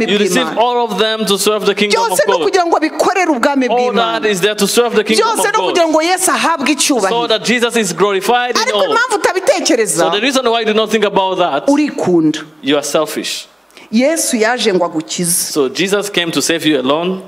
You receive all of them to serve the kingdom of God. All that is there to serve the kingdom of God. So that Jesus is glorified in all. So the reason why you do not think about that, you are selfish. So Jesus came to save you alone.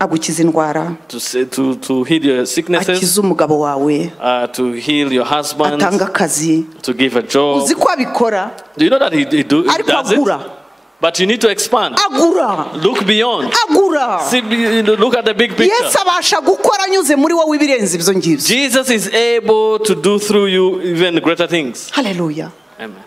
To, to, to heal your sicknesses. Uh, to heal your husband. To give a job. Do you know that he, do, he does it? But you need to expand. agura Look beyond. agura See, look at the big picture. yesu abasha gukora anyuze muri wowe ibirenze ibyo ngibyo Jesus is able to do through you even greater things. haleluya Amen.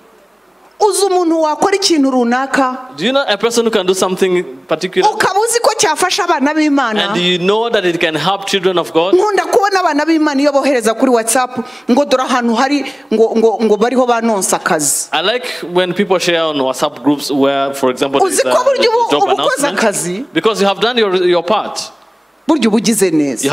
Uzi umuntu wakora ikintu runaka Do you know a person who can do something particular? ukaba uzi ko cyafasha abana b'imana And you know that it can help children of God? nkunda kubona abana b'imana iyo bohereza kuri whatsapp ngo dore ahantu hari ngo ngo ngo bariho banonsa akazi I like when people share on WhatsApp groups where, for example, there's Uzi ko a, burya ubu- job uba ukoze akazi? announcement. Because you have done your, your part. Burya uba ugize neza.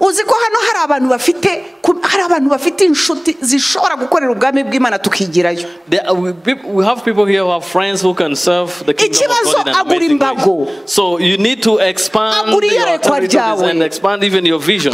Uzi ko hano hari abantu bafite hari abantu bafite inshuti zishobora gukorera ubwami bw'imana tukigirayo. Ikibazo agura imbago. Agura iyerekwa ryawe.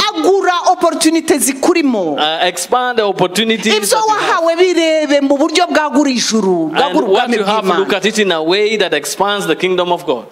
agura oporutunite zikurimo. Uh, ibyo wahawe birebe mu buryo bwagura ijuru bwagura ubwami bw'imana.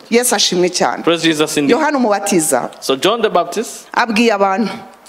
yesu ashimwe cyane. Yohana umubatiza So John the Baptist,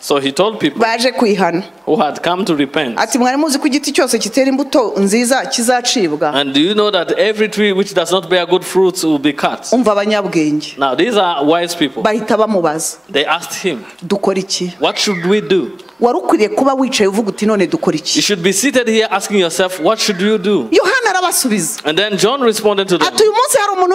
so he told people baje kwihana who had come to repent. ati mwari muzi ko igiti cyose kitera imbuto nziza kizacibwa And do you know that every tree which does not bear good fruits will be cut? umva abanyabwenge Now, these are wise people. bahita bamubaza They asked him, dukora iki What should we do? wari ukwiriye kuba wicaye uvuga uti none dukora You should be seated here asking yourself, What should you do? yohana arabasubiza And then John responded to them. ati uyu munsi hari umuntu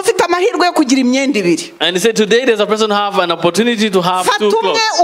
ufite amahirwe yo kugira imyenda ibiri And he said, Today there's a person who have an opportunity to have fata two umwe clothes.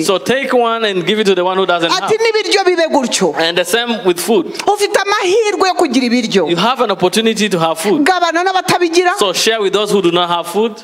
Utawufite So take one and give it to the one who doesn't ati have. n'ibiryo bibe gutyo And the same with food. ufite amahirwe yo kugira ibiryo You have an opportunity to have food. gabana n'abatabigira So share with those who do not have food.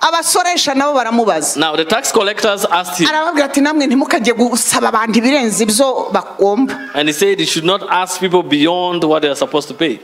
abasoresha nabo baramubaza Now the tax collectors asked him, arababwira ati namwe ntimukajye gusaba abantu ibirenze ibyo bagomba and he said you should not ask people beyond what they are supposed to pay.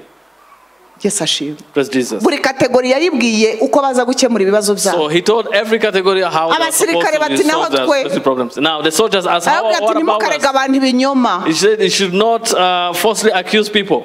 Yesu ashimwe Praise Jesus. buri kategori yayibwiye uko baza gukemura ibibazo byabo. So he told every category how Abasirikare bati, "Naho twe." Now the soldiers asked, how, what about us? He said he should not uh, falsely accuse people.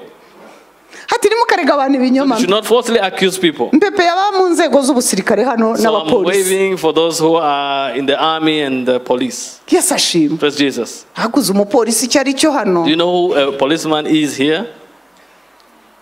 ati ntimukarega abantu ibinyoma. Mpepe yaba mu nzego z'ubusirikare hano n'abapolisi. yesu ashimwe hakuze umupolisi icyo ari cyo hano Do you know who a policeman is here?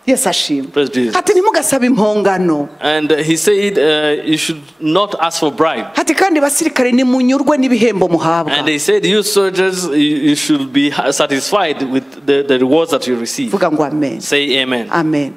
Yesu ashimwe Praise Jesus. ati ntimugasabe impongano And uh, he said uh, you should not ask for bribe. ati kandi basirikare nimunyurwe n'ibihembo muhabwa And he said, You soldiers, you, you should be satisfied with the, the rewards that you receive. vuga ngo amen Say amen. amen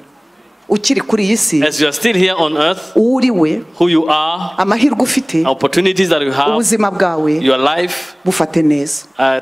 ukiri kuri iyi si As you are still here on earth, uwo uri we who you are, amahirwe ufite opportunities that you have, ubuzima bwawe your life, bufate neza uh,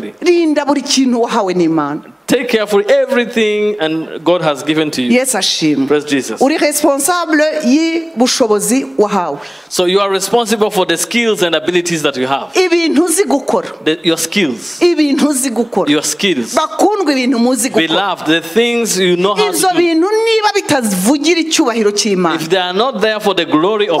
rinda buri kintu wahawe n'imana Take care for everything and God has given to you. yesu ashimwe Praise Jesus. uri responsable y'ubushobozi wahawe So you are responsible for the skills and abilities that you have. ibintu uzi gukora The, your skills. ibintu uzi gukora Your skills. bakundwa ibintu muzi gukora Beloved, the things you know how ibyo to do. bintu niba bitavugira icyubahiro cy'imana If they are not there for the glory of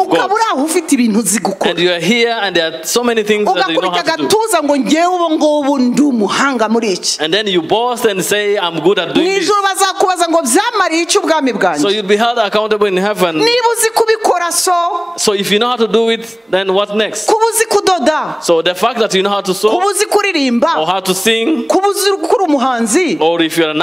ukaba God, uri aho ufite ibintu uzi gukora and you are here and there are so many things that you know ugakubita how to do, agatuza ngo ngewe ubu ngubu ndi umuhanga muri iki and then you boast and say, I'm good at doing this. bazakubaza ngo byamariye iki ubwami So bwanjye you'll be held accountable in heaven. niba uzi kubikora so So if you know how to do it, then what next? kuba uzi kudoda So the fact that you know how to kuba sew, uzi kuririmba or how to sing, kuba uzi gukora umuhanzi or if you're an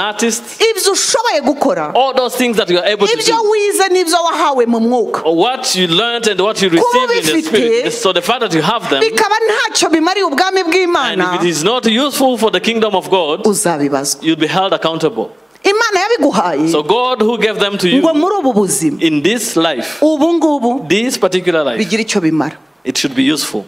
artist, ibyo ushoboye gukora all those things that you are able to ibyo do. wize n'ibyo wahawe mu mwuka Or what you learned and what you received in the spirit. So the fact that you have them, bikaba ntacyo bimariye ubwami and bw'imana if it is not useful for the kingdom of God, uzabibazwa you'll be held accountable. imana yabiguhaye. So God who gave them to ngo you muri ubu buzima. in this life, ubu ngubu this particular life, bigira icyo bimara. it should be useful.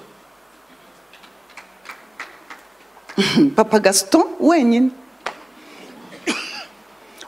papa gaston wenyine.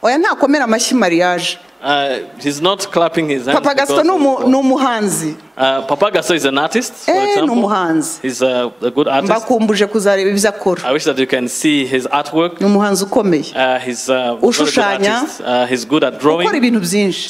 Oya ntakomera amashyi mariage. Uh, he's not clapping his hands. papa because ni umuhanzi Uh, Papa Gaston is an artist, for Eh, ni umuhanzi He's a, a good artist. mbakumbuje kuzareba ibyo akora I wish that you can see his artwork. ni umuhanzi ukomeye Uh, Ushushanya. artist. He's good at ukora ibintu byinshi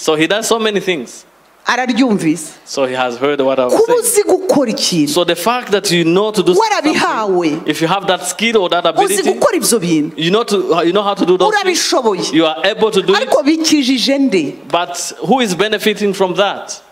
So he does so many things. araryumvise So he has heard what I was kuba saying. uzi gukora ikintu So the fact that you know to do warabihawe if you have that skill or that uzi ability, gukora ibyo bintu you know to you know how to do those urabishoboye You are able to do it. ariko bikijije nde But who is benefiting from that?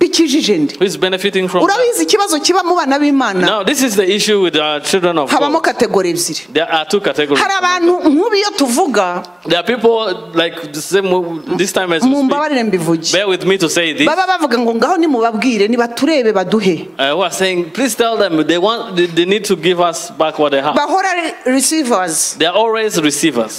Bikijije nde Who is benefiting from urabizi ikibazo kiba mu bana b'imana Now this is the issue with our children of habamo God. kategori ebyiri There are two categories. hari abantu nk'ubu iyo tuvuga There are people like the same this time as we speak. mumbabarire mbivuge Bear with me to say this. baba bavuga ngo ngaho nimubabwire nibaturebe baduhe Uh, who are saying, please tell them they want they, they need to give us back what they have. bahora receivers They are always receivers.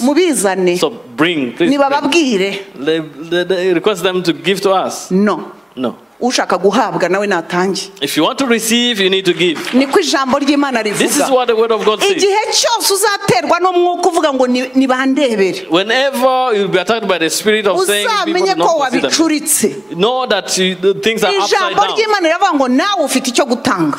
mubizane So bring, please. Nibababwire request them to give to us. no No. Ushaka guhabwa nawe natange If you want to receive, you need to give. niko ijambo ry'imana This is rivuga what the word of God says. igihe cyose uzaterwa n'umwuka uvuga ngo nibandebere Whenever you'll be attacked by the spirit of saying uzamenye ko wabicuritse know that you, the things are upside ijambo down. ry'imana riravuga ngo nawe ufite icyo gutanga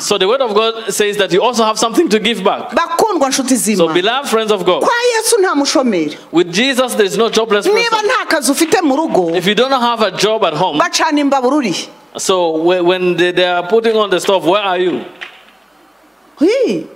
So the word of God says that you also have something to give back. bakundwa nshuti So beloved friends of God, kwa yesu nta mushomeri with Jesus there is no jobless niba person. nta kazi ufite mu rugo If you don't have a job at home, bacana imbabura uri so when they, are putting on the stuff, where are you? Hii.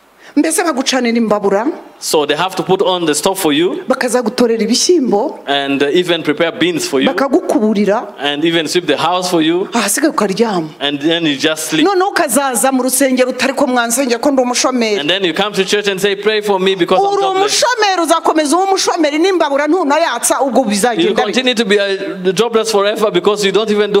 Mbese bagucanira imbabura So they have to put on the stuff for you bakazagutorera ibishyimbo and even prepare beans for you bakagukuburira and even sweep the house for you ahasigaye ukaryama and then you just sleep. noneho ukazaza mu rusengero utari ko mwansengera ko ndi umushomeri And then you come to church and say, pray for me because uri umushomeri uzakomeza uba umushomeri n'imbabura ntunayatsa ubwo You bizagenda bite? continue to be uh, jobless forever because you don't even do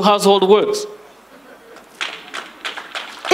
household works.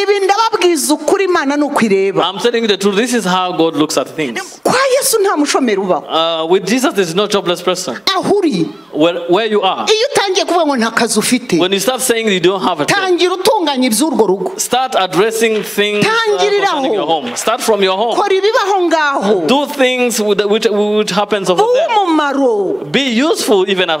Ibi ndababwiza ukuri imana ni uko ireba I'm telling you the truth. This is how God looks at things. kwa yesu nta mushomeri ubaho Uh, with Jesus, there's no jobless person. aho uri Where, where you are, iyo utangiye kuvuga ngo nta kazi ufite when you start saying you don't have a job, tangira utunganya iby'urwo rugo start addressing things uh, your home. Start from your home. kora ibibaho ngaho Do things which, which happens over there. Be useful even at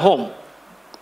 home.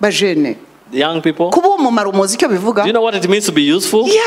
bajene The young people. kuba uw'umumaro muzi icyo bivuga Do you know what it means to be useful? ya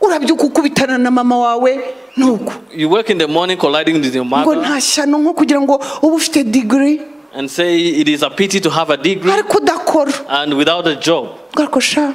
urabyuka ukubitana na mama wawe? Nuko. You work in the morning colliding with your ngo mother nta shyano nko kugira ngo ube ufite degree. And say it is a pity to have a degree ariko udakora. and without a job. ariko sha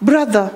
brother.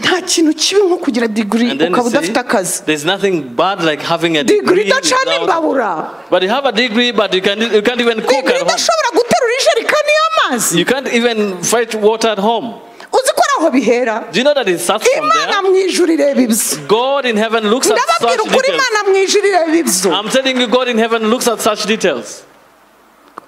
Nta kintu kibi nko kugira degree ukaba udafite akazi. there's nothing bad like having a degree degree. idacana imbabura. But you have a degree, but you, can, you can't even cook at home. idashobora guterura ijerikani y'amazi. You can't even fetch water at home. uzi bihera Do you know that it starts from imana there? mu ijuru ireba ibyo God in heaven looks at such details. imana mu ijuru ireba ibyo I'm telling you, God in heaven looks at such details.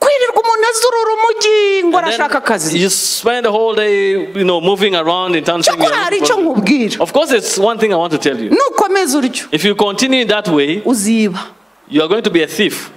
kwirirwa umuntu azurura umujyi ngo And arashaka then akazi you spend the whole day, you know, moving around in town. saying cyakora hari icyo nkubwira Of course, it's one thing I want to tell you. nukomeza If you continue in that way, uziba you are going to be a thief.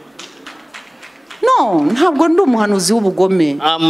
No ntabwo ndi umuhanuzi w'ubugome. Uh,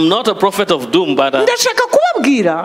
ndashaka kubabwira.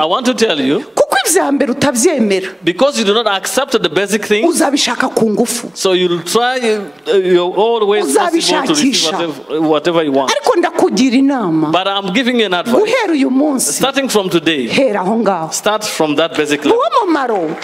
Ibya mbere utabyemera because you do not accept the basic things, uzabishaka ku ngufu so you'll try uh, your all ways possible to receive whatever, whatever you want. ariko ndakugira inama But I'm giving you an advice. guhera uyu munsi Starting from today, hera aho ngaho start from that basic level.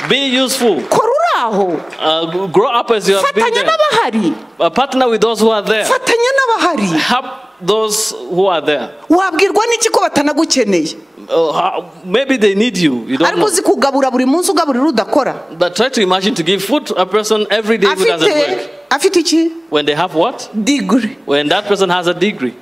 Be useful. kora Uh, grow up as you have been there. n'abahari Uh, partner with those who are there. fatanya n'abahari Help those who are there. wabwirwa n'iki ko batanagukeneye Uh, maybe they need you. You don't know. uzi kugabura buri munsi ugaburira udakora But try to imagine to give food to a person every day who doesn't work. afite iki When they have what? Degree. When that person has a degree.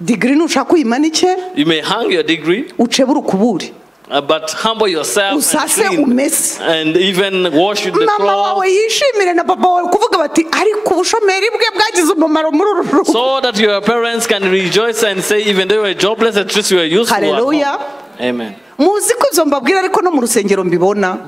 digiri nushaka uyimanike You may hang your degree, ucebure ukubure uh, but humble yourself usase umese and even wash the mama clothes wawe yishimire na papa wawe kuvuga bati ariko ubushomeri bwe bwagize umumaro muri uru rugo so that your parents can rejoice and say, even though you were jobless, at least you were useful. at home." Hallelujah. Amen. Muzi ko ibyo mbabwira ariko no mu rusengero mbibona.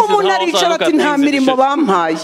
Umuntu aricara ati nta mirimo bampaye.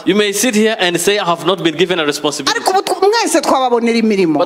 Ariko ubu mwese twababonera imirimo.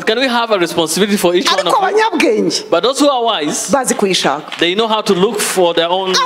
Ariko abanyabwenge bazi kuyishaka.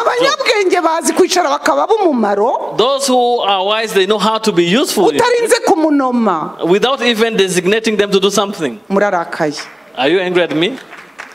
abanyabwenge bazi kwicara bakaba b'umumaro utarinze kumunoma. Murarakaye.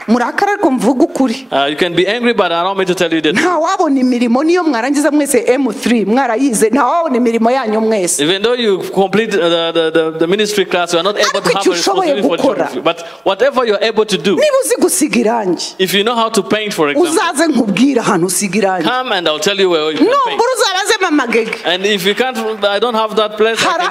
Murakara ariko mvuga ukuri Uh, you can be angry, but allow me to tell you that nta wabona imirimo niyo mwarangiza mwese M3 mwarayize nta wabona imirimo yanyu mwese even though you complete the, the, the, the ministry class, you are not able to Ariko have icyo a ushoboye gukora. geography. But whatever you're able to do, niba uzi gusiga irangi if you know how to paint, for example, uzaze nkubwire ahantu usiga irangi come and I'll tell you where you can paint. numbura uzabaze mamagege And if you can't, I don't have that place. I can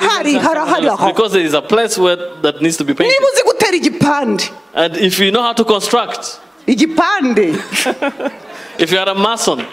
Harahari, harahari aho. because there is a place where that needs to be painted. niba uzi igipande And if you know how to construct, igipande if you are a mason,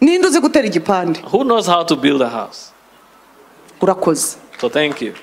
ninde uzi gutera igipande who knows how to build a house? urakoze. So thank you,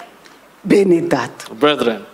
bene data brethren.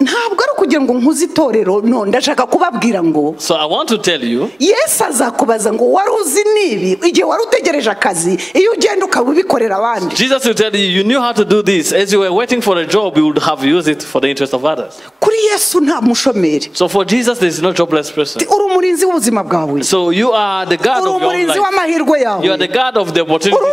Ntabwo ari ukugira ngo nkuze itorero no ndashaka kubabwira ngo So I want to tell you, yesu azakubaza ngo wari uzi n'ibi igihe wari utegereje akazi iyo ugenda ukaba ubikorera abandi Jesus will tell you, you knew how to do this. As you were waiting for a job, you would have used it for the interest of others. kuri yesu nta mushomeri So for Jesus, there is no jobless person. uri umurinzi w'ubuzima bwawe So you are the God uri of your own umurinzi life. w'amahirwe You are yawe the God of the opportunities uri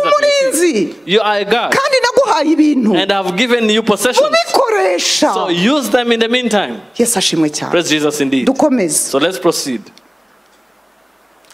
umurinzi You are a God. kandi naguhaye ibintu And I have given you possessions. ubikoresha So use them in the meantime. yesu ashimwe cyane Praise Jesus indeed. dukomeze So let's proceed.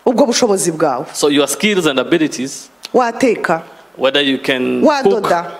ubwo bushobozi bwawe So your skills and abilities, wateka whether you can wadoda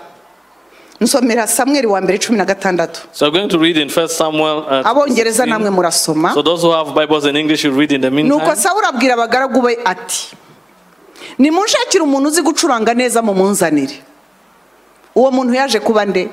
nsomera samweri wa mbere cumi na gatandatu So I'm going to read in First Samuel. Uh, abongereza 16. namwe murasoma So those who have Bibles in English, read in the nuko meantime. sawuli abwira abagaragu be ati nimunshakire umuntu uzi gucuranga neza mu munzanire uwo muntu yaje kuba nde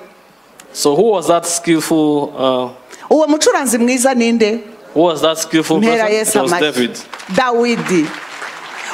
So who was that skillful? Uh, uwo mucuranzi mwiza ninde who was that skillful person? It yesu was David. dawidi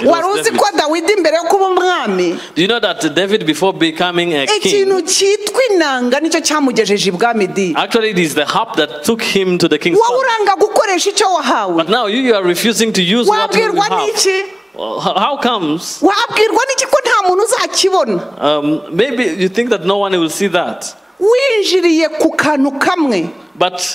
It wari uzi ko dawidi mbere yo kuba umwami Do you know that David, before becoming a ikintu cyitwa inanga ni cyo cyamugejeje ibwami di actually it is the harp that took him to the king's wowe uranga gukoresha icyo wahawe But now you, you are refusing to use what you wabwirwa have. n'iki Well, how comes? wabwirwa n'iki ko nta muntu uzakibona Um, maybe you think that no one will see that. winjiriye ku kantu kamwe But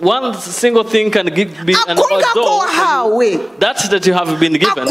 one single thing can give be an ako ngako door. wahawe That that you have been given.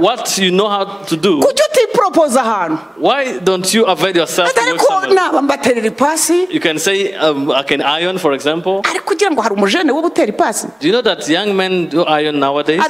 What you know how to do. kuki utiporopoza ahantu Why don't you avail yourself to atari work ko somewhere? naba mbaterera You can say, um, I can iron, for example. ariko kugira ngo hari umujene wo Do you know that young men do iron nowadays?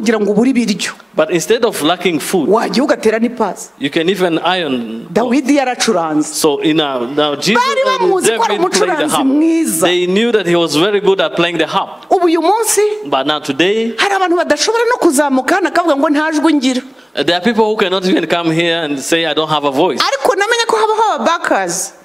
Kugira ngo ubure ibiryo But instead of lacking food, wajya ugatera n'ipasi you can even iron. dawidi yaracuranze So in a, now Jesus Bari bamuzi ko ari umucuranzi mwiza. They knew that he was very good at playing the harp. ubu uyu munsi But now today, hari abantu badashobora no kuzamuka hano akavuga ngo nta jwi ngira there are people who cannot even come here and say, I don't have a voice. ariko namenye ko habaho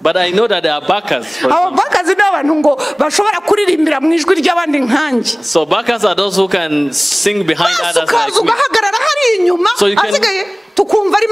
But I know that there are backers. Ababakazi ni abantu ngo bashobora kuririmbira mu ijwi ry'abandi nkanjye So backers are those who can sing behind others like ukaza me. ugahagarara hariya inyuma So you can- hasigaye tukumva ari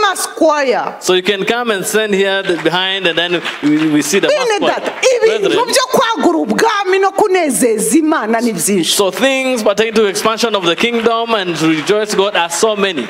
So you can come and stand here behind and then we, we see the mass choir. ibintu byo kwagura ubwami no kunezeza imana ni byinshi So things pertaining to expansion of the kingdom and to rejoice God are so many.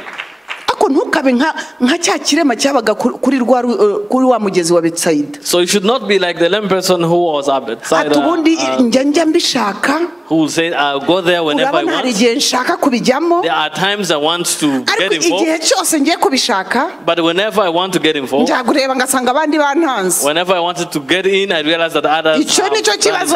Ariko ntukabe nka nka cya kirema cyabaga kuri rwa eh, kuri wa mugezi wa betsayida So you should not be like the lame person who was at Bethsaida, ati ubundi uh, njya njya mbishaka who will say, I'll go there whenever I want. igihe nshaka kubijyamo There are times I want to get involved, cyose ngiye kubishaka but whenever I want to get involved, njya kureba ngasanga abandi bantanze whenever I wanted to get in, I realized that others icyo have nicyo done it kibazo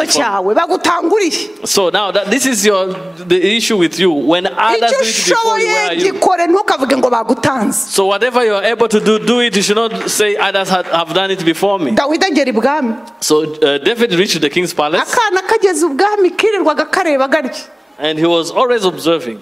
before. So now that this is your the issue with you. When others do it before you, where are you? gikore ntukavuge ngo bagutanze So whatever you are able to do, do it. You should not say others have done it before me. dawidi agera ibwami So uh, David reached the king's palace akana kageze ubwami kirirwaga kareba garya and he was always observing.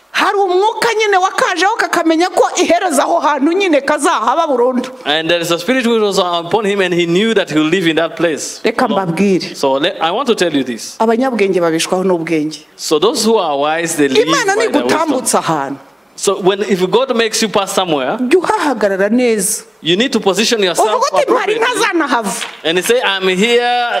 hari umwuka nyine wakajeho kakamenya ko ihereza aho hantu nyine kazahaba burundu And there is a spirit which was upon him and he knew that he will live in that place. reka mbabwire So let, I want to tell you this. abanyabwenge babishwaho n'ubwenge So those who are wise, they live imana wisdom. nigutambutsa ahantu So when if God makes you pass somewhere, jya uhahagarara neza you need to position yourself uvuga uti mpari ntazanahava And he say, I'm here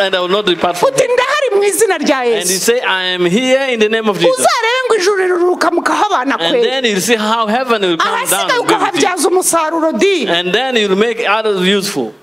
and I will not depart from uti here. ndahari mu izina rya And he yesu say, I am here in the name of Jesus. uzarebe ngo ijuru riruruka mukahabana And then you see how heaven will come down. ahasigaye and be with you. ukahabyaza umusaruro di And then you'll make others useful.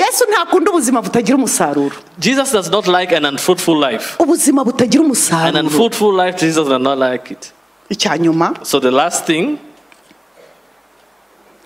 Yesu ntakunda ubuzima butagira umusaruro Jesus does not like an unfruitful life. ubuzima butagira An umusaruro unfruitful life, Jesus does not like it. icya nyuma So the last thing,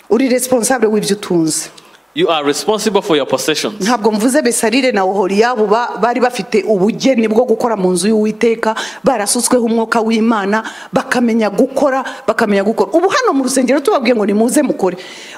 uri responsable w'ibyo utunze you are responsible for your possessions. ntabwo mvuze besarire na oholiyabu ba- bari bafite ubugeni bwo gukora mu nzu y'uwiteka barasutsweho umwuka w'imana bakamenya gukora bakamenya gukora. Ubu hano mu rusengero tubabwiye ngo nimuze mukore.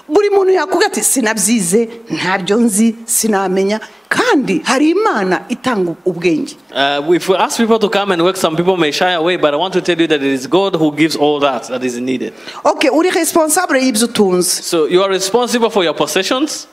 Buri muntu yakubwira ati sinabyize ntabyo nzi sinamenya. Kandi hari imana itanga ubwenge. Uh, if we ask people to come and work, some people may shy away, but I want to tell you that it is God who gives all that that is needed. okay uri responsable y'ibyo utunze. So you are responsible for your possessions,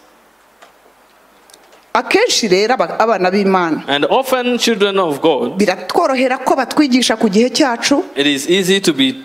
akenshi rero aba- abana b'imana and often children of God, biratworohera ko batwigisha ku gihe cyacu. it is easy to be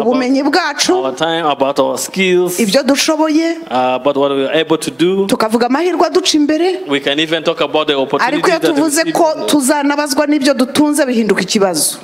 ubumenyi bwacu ibyo dushoboye tukavuga amahirwe aduca imbere ariko iyo tuvuze ko tuzanabazwa n'ibyo dutunze bihinduka ikibazo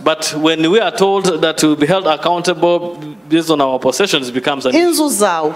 inzu zawe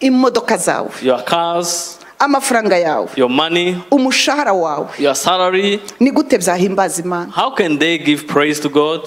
imodoka zawe amafaranga yawe umushahara wawe ni gute byahimbaza imana How can they give praise to God?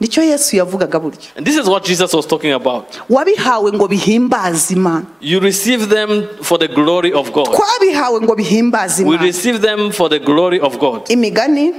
Ni cyo yesu yavugaga buryo And this is what Jesus was talking about. wabihawe ngo bihimbaze imana You receive them for the glory of God. twabihawe ngo bihimbaze We imana receive them for the glory of God. imigani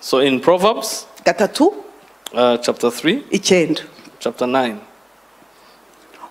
So in Proverbs gatatu uh, chapter 3, icyenda chapter 9,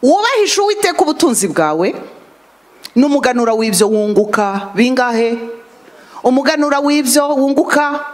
wubahishe uwiteka ubutunzi bwawe n'umuganura w'ibyo wunguka bingahe umuganura w'ibyo wunguka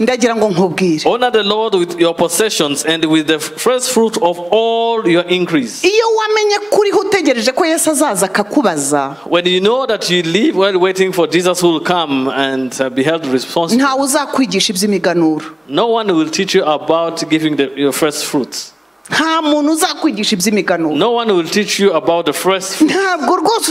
ndagira ngo nkubwire honor the Lord with your possessions and with the first fruit of all your increase. iyo wamenye ko uriho utegereje ko yesu azaza akakubaza When you know that you live while waiting for Jesus who will come and uh, be held responsible, ntawe uzakwigisha iby'imiganuro no one will teach you about giving the, your first fruits. Nta muntu uzakwigisha iby'imiganuro No one will teach you about the first fruit. ntabwo rwose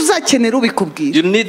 uzakenera ubikubwira You need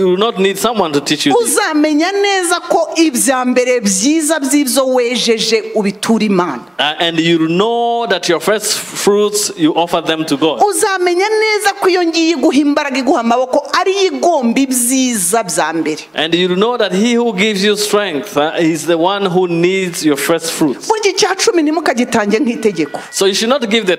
you will not need someone to teach you this. uzamenya neza ko ibya mbere byiza by'ibyo wejeje ubitura imana Uh, and you know that your first fruits you offer them to God. uzamenya neza ko iyo ngiye iguha imbaraga iguha amaboko ari igomba ibyiza bya mbere And you know that he who gives you strength uh, is the one who needs your first fruits. burya icya cumi ntimukagitange nk'itegeko So you should not give the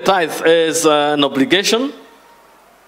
tithe as an obligation.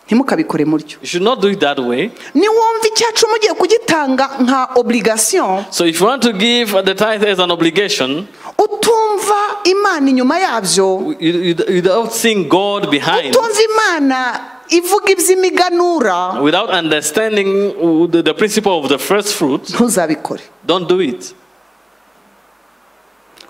ntimukabikore mutyo You should not do it that way. niwumva icya cumi ugiye kugitanga nka obligation So if you want to give the tithe as an obligation, utumva imana inyuma yabyo you, you, you don't think God behind utumva imana ivuga iby'imiganura without understanding the, the principle of the first fruit. ntuzabikore Don't do it.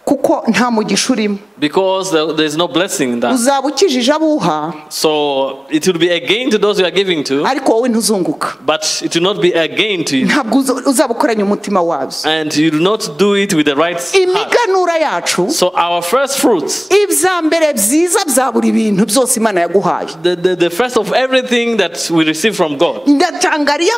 Kuko nta mugisha urimo. Because there's no blessing in that. uzaba ukijije abuha. So it will be a gain to those you are giving to, ariko wowe ntuzunguka. but it will not be a gain to you. ntabwo uza- uzaba ukoranye umutima wabyo And you will not do it with the right imiganura yacu So our first fruits, ibya mbere byiza bya buri bintu byose imana yaguhaye. the, the, the first of everything that we receive from God. ndatangara iyo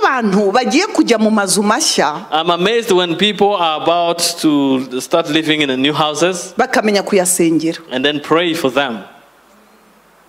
abantu bagiye kujya mu mazu mashya. I'm amazed when people are about to start living in a new houses bakamenya kuyasengera and then pray for them.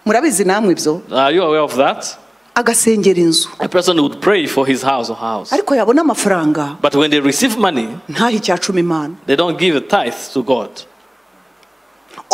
murabizi namwe ibyo Are you aware of that? agasengera inzu A person would pray for his house or house. ariko yabona amafaranga But when they receive money, ntahe icya cumi imana they don't give a tithe to God.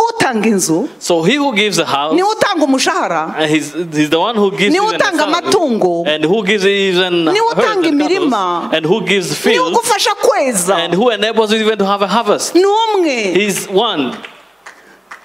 Utanga inzu So he who gives a house, niwe utanga umushahara he's, he's the one who gives Niwe utanga amatungo. and who gives even Niwe utanga and imirima. and who gives niwe fields, ugufasha kweza and who enables you even to have a harvest. ni umwe He's one.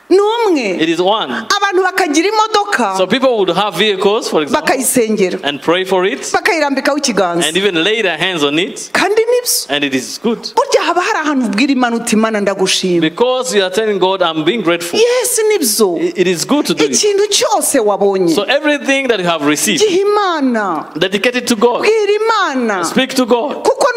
ni umwe It is one. abantu bakagira imodoka So people would have vehicles, for example, bakayisengera and pray for it, bakayirambikaho ikiganza and even lay their hands on it, kandi nibyo and it is good. burya haba hari ahantu ubwira imana uti mana ndagushima Because you are telling God, I'm being grateful. yes nibyo It is good to do ikintu cyose wabonye So everything that you have received, giha imana dedicate it to God. bwira imana Speak to God. kuko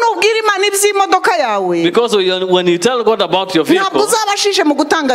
nubwira imana iby'imodoka yawe Because when you- tell God about your ntabwo vehicle, uzabashije mu gutanga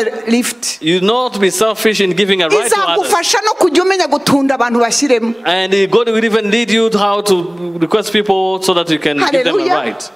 you not be selfish in giving a right to others. izagufasha no kujya umenya gutunda abantu bashyiremo And God will even lead you to how to request people so that you can Hallelujah. give them a right.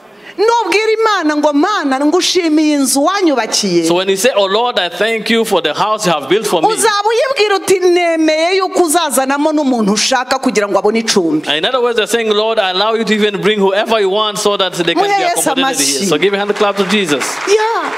Nubwira imana ngo mana ngushimiye inzu wanyubakiye So when you say, Oh Lord, I thank you for the house you have built for me. uzaba uyibwira uti nemeye yuko uzazanamo n'umuntu ushaka kugira ngo abone icumbi In other words, they're saying, Lord, I allow you to even bring whoever you want so that they can be accommodated here. So give a hand clap to Jesus. Ya.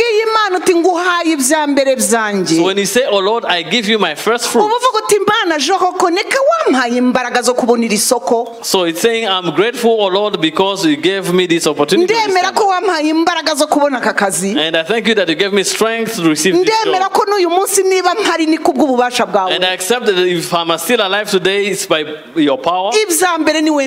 Ubwiye imana uti nguhaye ibya mbere byanjye So when you say, Oh Lord, I give you my first uba fruit. uvuga uti imana johoko neka wampaye imbaraga zo kubona iri soko So it's saying, I'm grateful, oh Lord, because you gave me this opportunity. ndemera ko wampaye imbaraga zo kubona aka kazi And I thank you that you gave me strength to receive this ndemera job. ko n'uyu munsi niba mpari ni kubw'ububasha bwawe And I accept that if I'm still alive today, it's by your power. ibya mbere ni we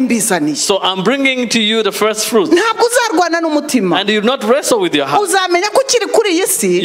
mbizaniye So I'm bringing to you the first fruit. ntabwo uzarwana n'umutima And you not wrestle with your heart. uzamenya ko ukiri kuri iyi si.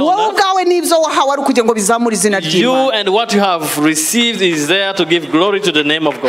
Wowe ubwawe n'ibyo wahawe ari ukugira ngo bizamure izina ry'imana.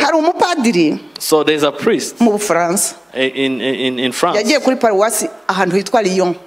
hari umupadiri mu bufaransa. in, in, in France.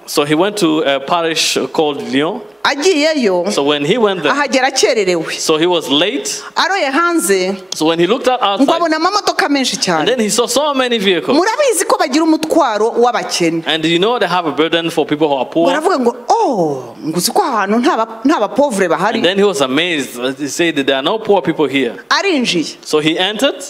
So he went to a parish called Lyon. Agiyeyo So when he went there, ahagera akererewe so he was late. aroye hanze So when he looked out ngo outside, abona amamodoka menshi and cyane then he saw so many vehicles. murabizi ko bagira umutwaro w'abakene And you know they have a burden for people who are poor. baravuga ngo oh nguzi ko ahantu hantu nta bahari And then he was amazed. He said that there are no poor people here. arinjiye So he entered.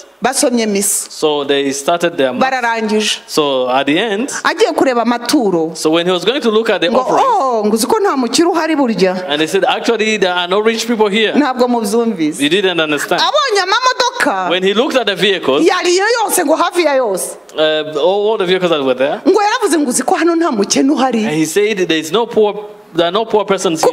basomye misa So they started their mass. bararangije So at the end, agiye kureba amaturo so when he was going to look at the offering, oh ngo ko nta mukiri uhari and they said, actually, there are no rich people here. ntabwo mubyumvise You didn't understand. abonye amamodoka. When he looked at the vehicles, yariyo yose ngo hafi ya yose. uh, all, all the vehicles that were there, ngo yaravuze ngo uzi ko hano nta mukene uhari? and he said, there is no poor, there are no poor persons here.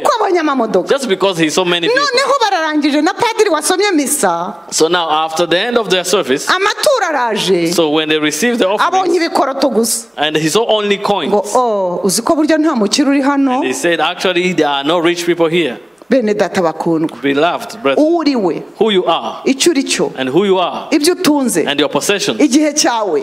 kuko Just because he saw many vehicles. noneho bararangije na padiri wasomye misa So now, after the end of their service, amaturo araje so when they received the abonye offering, ibikoroto gusa and he saw only coins, ngo oh uzi ko burya nta mukire uri hano They said, actually, there are no rich people here. Bene data bakundwa. Uwo uri we you are icyo uri cyo you are ibyo utunze. igihe cyawe.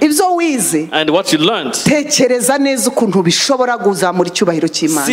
ibyo wize. you tekereza neza ukuntu bishobora kuzamura icyubahiro cy'imana.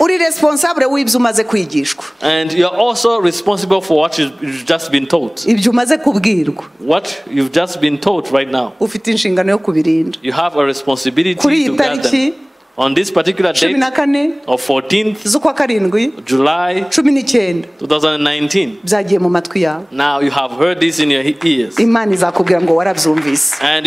Uri responsable w'ibyo umaze kwigishwa. And you're also responsible for what you- you've just been taught. ibyo umaze kubwirwa. What you've just been taught right now. ufite inshingano yo kubirinda. You have a responsibility Kuri iyi tariki. On this particular cumi na date kane of 14th z'ukwa karindwi July cumi n'icyenda 2019, byagiye mu matwi yawe now you have heard this in your ears. imana izakubwira ngo warabyumvise. And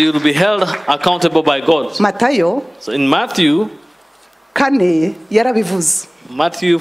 you'll be held accountable by God. matayo So in Matthew, kane yarabivuze. Matthew,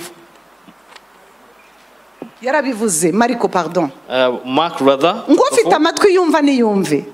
yarabivuze mariko pardon. Uh, Mark rather, ngo ufite amatwi yumva niyumve.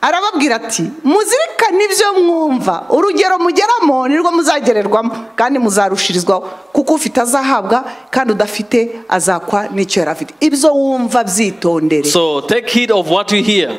Arababwira ati muzirikane ibyo mwumva. Urugero mugeramo nirwo muzagererwamo. Kandi muzarushirizwaho kuko ufite azahabwa kandi udafite azakwa n'icyo yari afite ibyo wumva byitondere. So take heed of what you hear.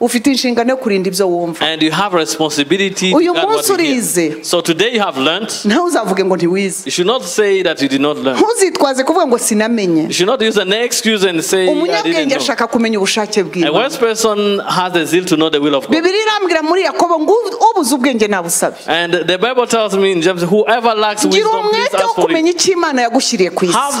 Ufite inshingano yo kurinda ibyo wumva And you have responsibility Uyu munsi urize. So today you have learned. nawe uzavuge ngo ntiwize You should not say that you did not learn. ntuzitwaze kuvuga ngo sinamenye You should not use an excuse and say, umunyabwenge know. ashaka kumenya ubushake A bwiwe wise person has the zeal to know the will of God. bibiliya irambwira muri yakobo ngo ubuze ubwenge nabusabe And the Bible tells me in James, whoever lacks wisdom, please ask for it. Have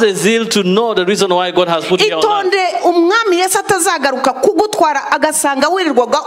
the zeal to know the reason why God has put you on itonde umwami yesu atazagaruka kugutwara agasanga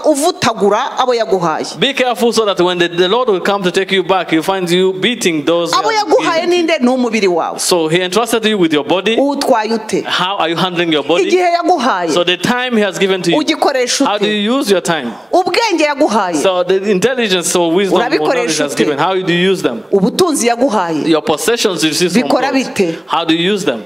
uvutagura abo yaguhaye. Be careful so that when the, the Lord will come to take you back, He finds you beating those. abo yaguhaye ninde? Ni umubiri wawe. So He entrusted you with your body. uwutwaye ute? How are you handling your body? igihe yaguhaye. So the time He has given to you, ugikoresha how do you use your time? ubwenge yaguhaye. So the intelligence or wisdom or knowledge has given, how do you use them? ubutunzi yaguhaye. Your possessions you receive Bikora bite? how do you use them?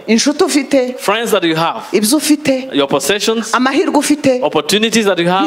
inshuti ufite? Friends that you have, ibyo ufite? Your possessions, amahirwe ufite? Opportunities that you have,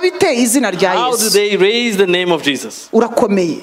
bite izina rya how do yesu they raise the name of Jesus? urakomeye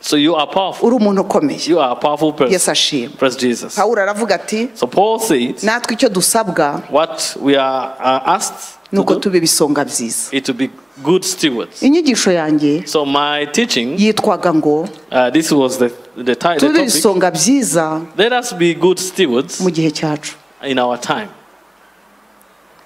So you are powerful. uri umuntu ukomeye You are a powerful person. ashima Praise Jesus. pawulo aravuga ati So Paul says, natwe icyo dusabwa what we are uh, asked ni to uko do tuba ibisonga byiza is to be good stewards. inyigisho yanjye So my teaching, yitwaga ngo uh, this was the the, tube topic. ibisonga byiza Let us be good stewards mu gihe cyacu in our time.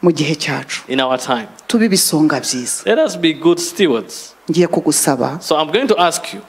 Mu gihe cyacu In our time. tube ibisonga byiza Let us be good stewards. ngiye kugusaba So I'm going to ask you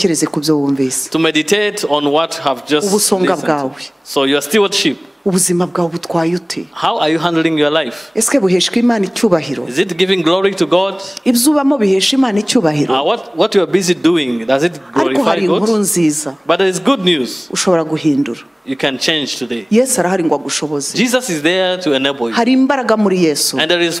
ku byo wumvise to meditate on what have just Ubusonga bwawe. So your stewardship. ubuzima bwawe butwaye ute How are you handling your life? ese buheshwa imana icyubahiro Is it giving glory to God? ibyo ubamo bihesha imana icyubahiro Uh, what, what you are busy doing, does it ariko glorify hari inkuru God? nziza But there is good news. ushobora guhindura You can change today. yesu arahari ngo agushoboze Jesus is there to enable you. hari imbaraga muri yesu And there is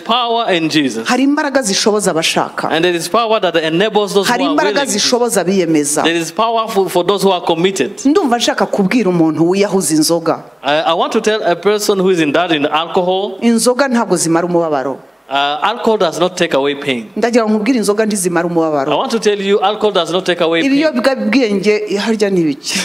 power in Jesus. hari imbaraga zishoboza abashaka And there is power that enables those who hari are imbaraga willing. zishoboza abiyemeza There is power for, for those who are committed. ndumva nshaka kubwira umuntu wiyahuza inzoga I, I want to tell a person who is in that in alcohol, inzoga ntabwo zimara umubabaro uh, alcohol does not take away pain. ndagira nkubwire inzoga ntizimara I umubabaro want to tell you, alcohol does not take away pain. ibiyobyabwenge harya ni ibiki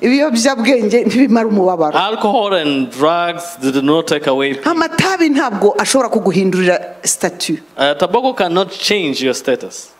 ibiyobyabwenge ntibimara umubabaro Alcohol and drugs do not take away amatabi ntabwo ashobora kuguhindurira sitatu Uh, tobacco cannot change your status.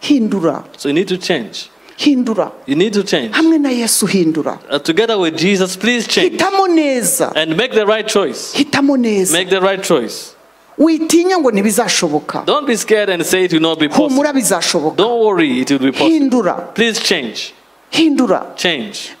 hindura So you need to change. hindura You need to change. hamwe na yesu hindura Uh, together with Jesus, please change. hitamo neza And make the right choice. hitamo neza Make the right choice. witinya ngo ntibizashoboka Don't be scared and say it will not be possible. humura bizashoboka Don't worry, it will be possible. hindura Please change. hindura.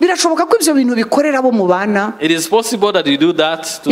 Birashoboka ko ibyo bintu bikorera abo mubana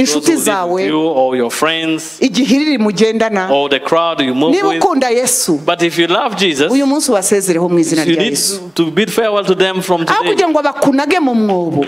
inshuti zawe. igihe iriri mugendana. Niba ukunda yesu. Uyu munsi wasezereho mu izina rya yesu. aho kugira ngo bakunage mu mwobo.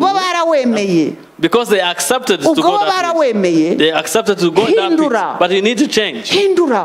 Bo barawemeye. Because they accepted to go that way. They accepted to go that way. But you need to change.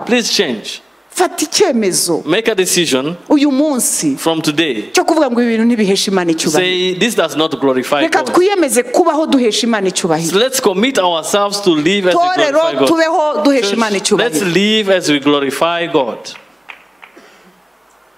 Please change. Fata icyemezo Make a decision uyu munsi from today. cyo kuvuga ngo ibi bintu ntibihesha imana icyubahiro Say, this does not glorify reka twiyemeze kubaho duhesha imana So icyubahiro let's commit ourselves to live as we glorify God. tubeho duhesha imana Church, let's icyubahiro live as we glorify God.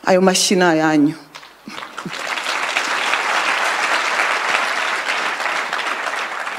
ayo mashyi ni ayanyu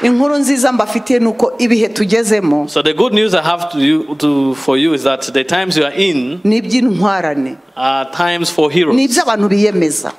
inkuru nziza mbafitiye ni uko ibihe tugezemo So the good news I have to you to for you is that the times you are in ni iby'intwarane. Uh, times for heroes.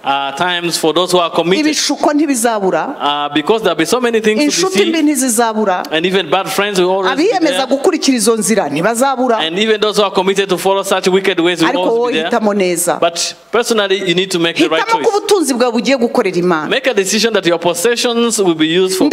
Uh, times for those who are committed. Uh, because there will be so many things to be. And even bad friends will always be there. And even those who are committed to follow such wicked ways. But personally, you need to make the right choice. Make a decision that your possessions will be used for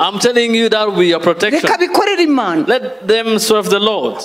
I'm telling you that will be your protection. Let them serve the Lord.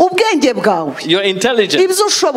Your intelligence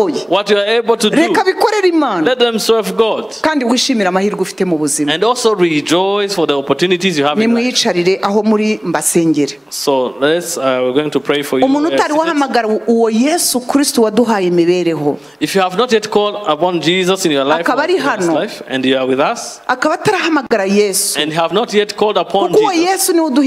ushoboye what you are able to do, reka bikorere imana. let them serve God. kandi wishimire amahirwe ufite mu buzima. And also rejoice for the opportunities you have nimwiyicarire aho muri mbasengere. So let's, uh, we're going to pray for you. umuntu utari wahamagara uwo yesu kirisito waduhaye imibereho. If you have not yet called upon Jesus in your life, Akaba ari hano. and you are with us, akaba atarahamagara yesu. and have not yet called upon kuko Jesus, yesu niwe uduha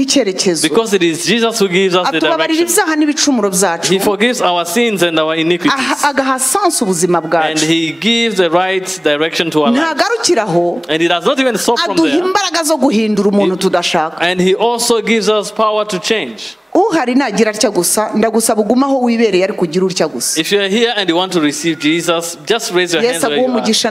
icyerekezo. because it is Jesus who gives us the atubabarira direction. ibyaha n'ibicumuro byacu. He forgives our sins and our iniquities, sansi ubuzima and bwacu. He gives the right direction to our life. ntagarukira aho And He does not even stop from aduha there. imbaraga zo guhindura umuntu tudashaka. And He also gives us power to change. uhari nagira atya gusa? Ndagusaba ugume aho wibereye ariko ugira utya gusa? If you are here and you want to receive Jesus, just raise your hands yesu where aguha you are. umugisha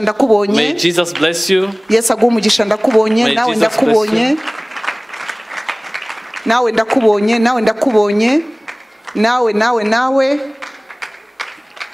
ndakubonye. May Jesus bless you. yesu aguha umugisha ndakubonye. Nawe ndakubonye. nawe ndakubonye nawe ndakubonye. Nawe nawe nawe.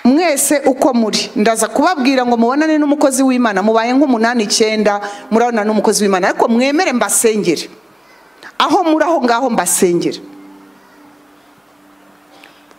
Mwese uko muri. Ndaza kubabwira ngo mubonane n'umukozi w'imana. Mubaye nk'umunani icyenda murabona n'umukozi w'imana. Ariko mwemere mbasengere. Aho muri aho ngaho mbasengere.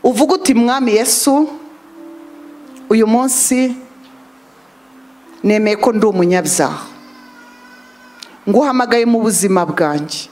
Uvuga uti mwami yesu uyu munsi nemeye ko ndi umunyabyaha. Nguhamagaye mu buzima bwanjye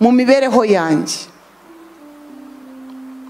mu mibereho yanjye.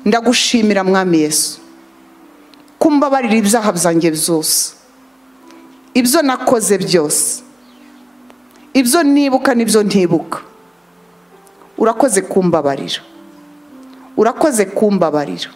Ndagushimira mwami yesu. Ko umbabarira ibyaha byanjye byose. Ibyo nakoze byose. Ibyo nibuka n'ibyo ntibuka. Urakoze kumbabarira. Urakoze kumbabarira.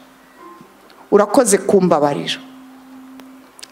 Urakoze kumbabarira.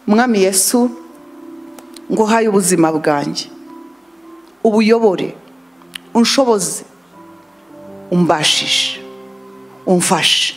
Mwami yesu nguhaye ubuzima bwanjye. Ubuyobore. Unshoboze. Umbashije umfashe.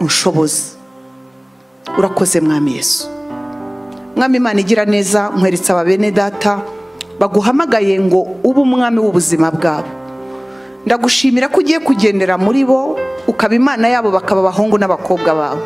Unshoboze. Urakoze mwami yesu. Mwami imana igira neza nkweretse aba bene data baguhamagaye ngo ube umwami w'ubuzima bwabo. Ndagushimira ko ugiye kugendera muri bo ukaba imana yabo bakaba abahungu n'abakobwa bawe.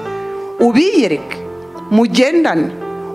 Ubiyereke mugendane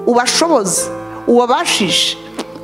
ubashoboze ubabashishe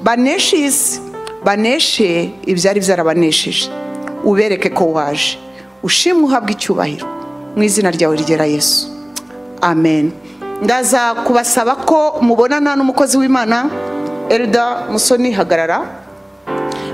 baneshe isi baneshe ibyari byarabanesheje. Ubereke ko waje. Ushimwe uhabwa icyubahiro. Mu izina ryawe rigera yesu. Amen. Ndaza kubasaba ko mubonana n'umukozi w'imana erida musoni hagarara.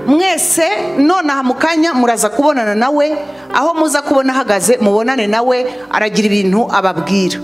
Mwese nonaha mu kanya muraza kubonana nawe aho muza kubona ahagaze mubonane nawe aragira ibintu ababwira.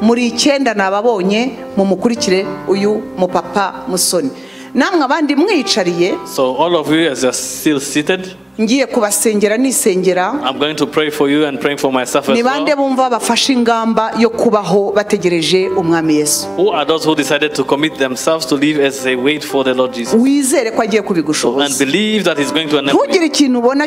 Muri icyenda nababonye mumukurikire uyu mupapa musoni. Namwe abandi mwiyicariye So, all of you, as you're still seated, ngiye kubasengera nisengera I'm going to pray for you and praying for myself as well. bumva bafashe ingamba yo kubaho bategereje umwami yesu Who are those who decided to commit themselves to live as they wait for the Lord Jesus wizere ko agiye and believe that He's going to enable ntugire ikintu ubona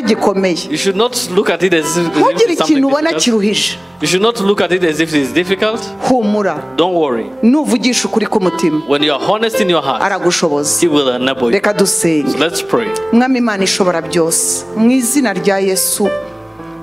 gikomeye You should not look at it as if, ntugire it's ikintu ubona difficult. kiruhije You should not look at it as if it's difficult. humura Don't worry. nuvugisha ukuri k'umutima When you are honest in your heart, aragushoboza He will enable you. reka dusenge So let's pray. mwami imana ishobora byose mu izina rya yesu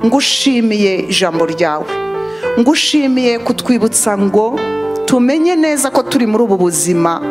ngushimiye ijambo ryawe. Ngushimiye kutwibutsa ngo tumenye neza ko turi muri ubu buzima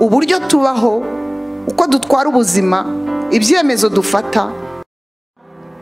uburyo tubaho uko dutwara ubuzima ibyemezo dufata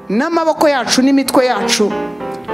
n'amaboko yacu n'imitwe yacu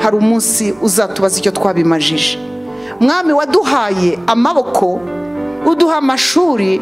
hari umunsi uzatubaza icyo twabimajije. Mwami waduhaye amaboko uduha amashuri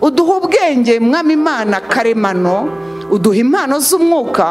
uduha ubwenge mwami imana karemano uduha impano z'umwuka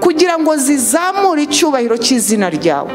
kugira ngo zizamure icyubahiro cy'izina ryawe.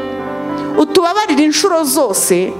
Utubabarire inshuro zose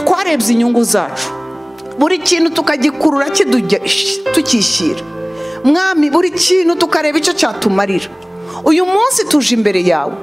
twarebye inyungu zacu. Buri kintu tukagikurura tukishyira. Mwami buri kintu tukareba icyo cyatumarira. Uyu munsi tuje imbere yawe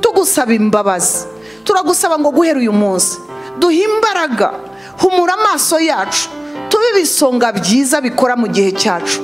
tugusaba imbabazi. Turagusaba ngo guhera uyu munsi. Duhe imbaraga humura amaso yacu. Tube ibisonga byiza bikora mu gihe cyacu.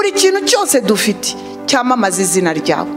Buri kintu cyose dufite cyamamaza izina ryawe.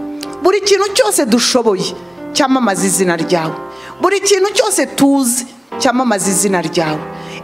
Buri kintu cyose dushoboye cyamamaza izina ryawe. Buri kintu cyose tuzi cyamamaza izina ryawe.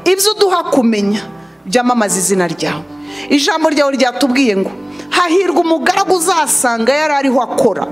Ibyo uduha kumenya byamamaza izina ryawe. Ijambo ryawe ryatubwiye ngo hahirwa umugaragu uzasanga yari ariho akora.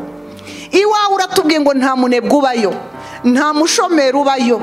Iwawe uratubwiye ngo nta munebwe ubayo nta mushomeri ubayo.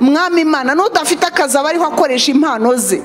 Mwami imana n'udafite akazi aba ariho akoresha impano ze.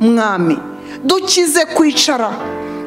Mwami dukize kwicara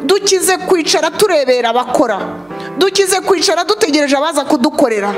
dukize kwicara turebera abakora. Dukize kwicara dutegereje abaza kudukorera.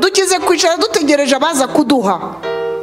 Dukize kwicara dutegereje abaza kuduha.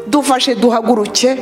Dufashe duhaguruke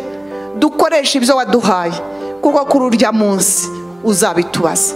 dukoreshe ibyo waduhaye. Kuko kuri urya munsi uzabitubaza.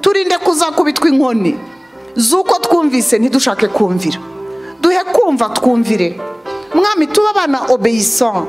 Turinde kuzakubitwa inkoni. Z'uko twumvise ntidushake kumvira. Duhe kumva twumvire. Mwami tuba abana obeyisan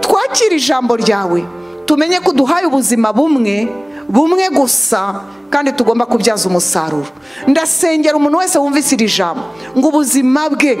twakire ijambo ryawe. Tumenye ko uduhaye ubuzima bumwe bumwe gusa kandi tugomba kubyaza umusaruro. Ndasengera umuntu wese wumvise iri jambo ngo ubuzima bwe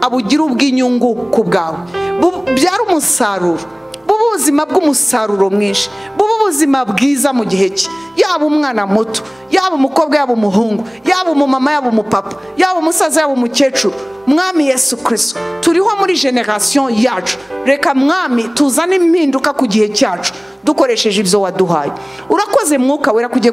abugire ubw'inyungu ku bwawe. Bubyara umusaruro. Buba ubuzima bw'umusaruro mwinshi. Buba ubuzima bwiza mu gihe cye yaba umwana muto yaba umukobwa yaba umuhungu yaba umumama yaba umupapa yaba umusaza yaba umukecuru. Mwami yesu kirisito turiho muri generasiyo yacu. Reka mwami tuzane impinduka ku gihe cyacu. Dukoresheje ibyo waduhaye. Urakoze mwuka wera ko ugiye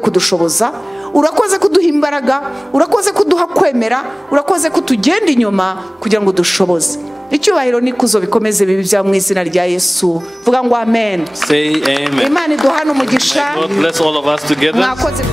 kudushoboza. Urakoze kuduha imbaraga. Urakoze kuduha kwemera. Urakoze kutugenda inyuma kugira ngo dushoboze icyubahiro n'ikuzo bikomeze bibi bya mu izina rya yesu. Vuga ngo amen. Say amen. imana iduhane umugisha. God bless all of us together. mwakoze.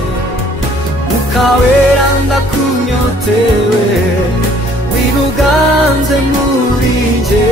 Ukawera ndakunyotewe. uganze murije nge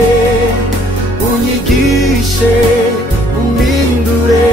unyigishe umpindure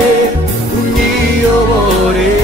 unyiyobore.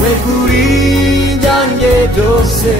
We kuri njyange byose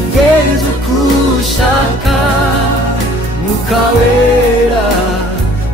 ugenze uko ushaka mukawera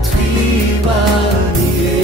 twibaniye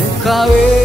mukawera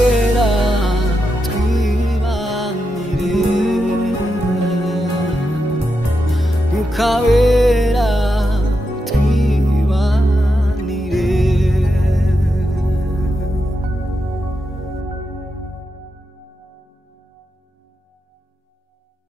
cabeza.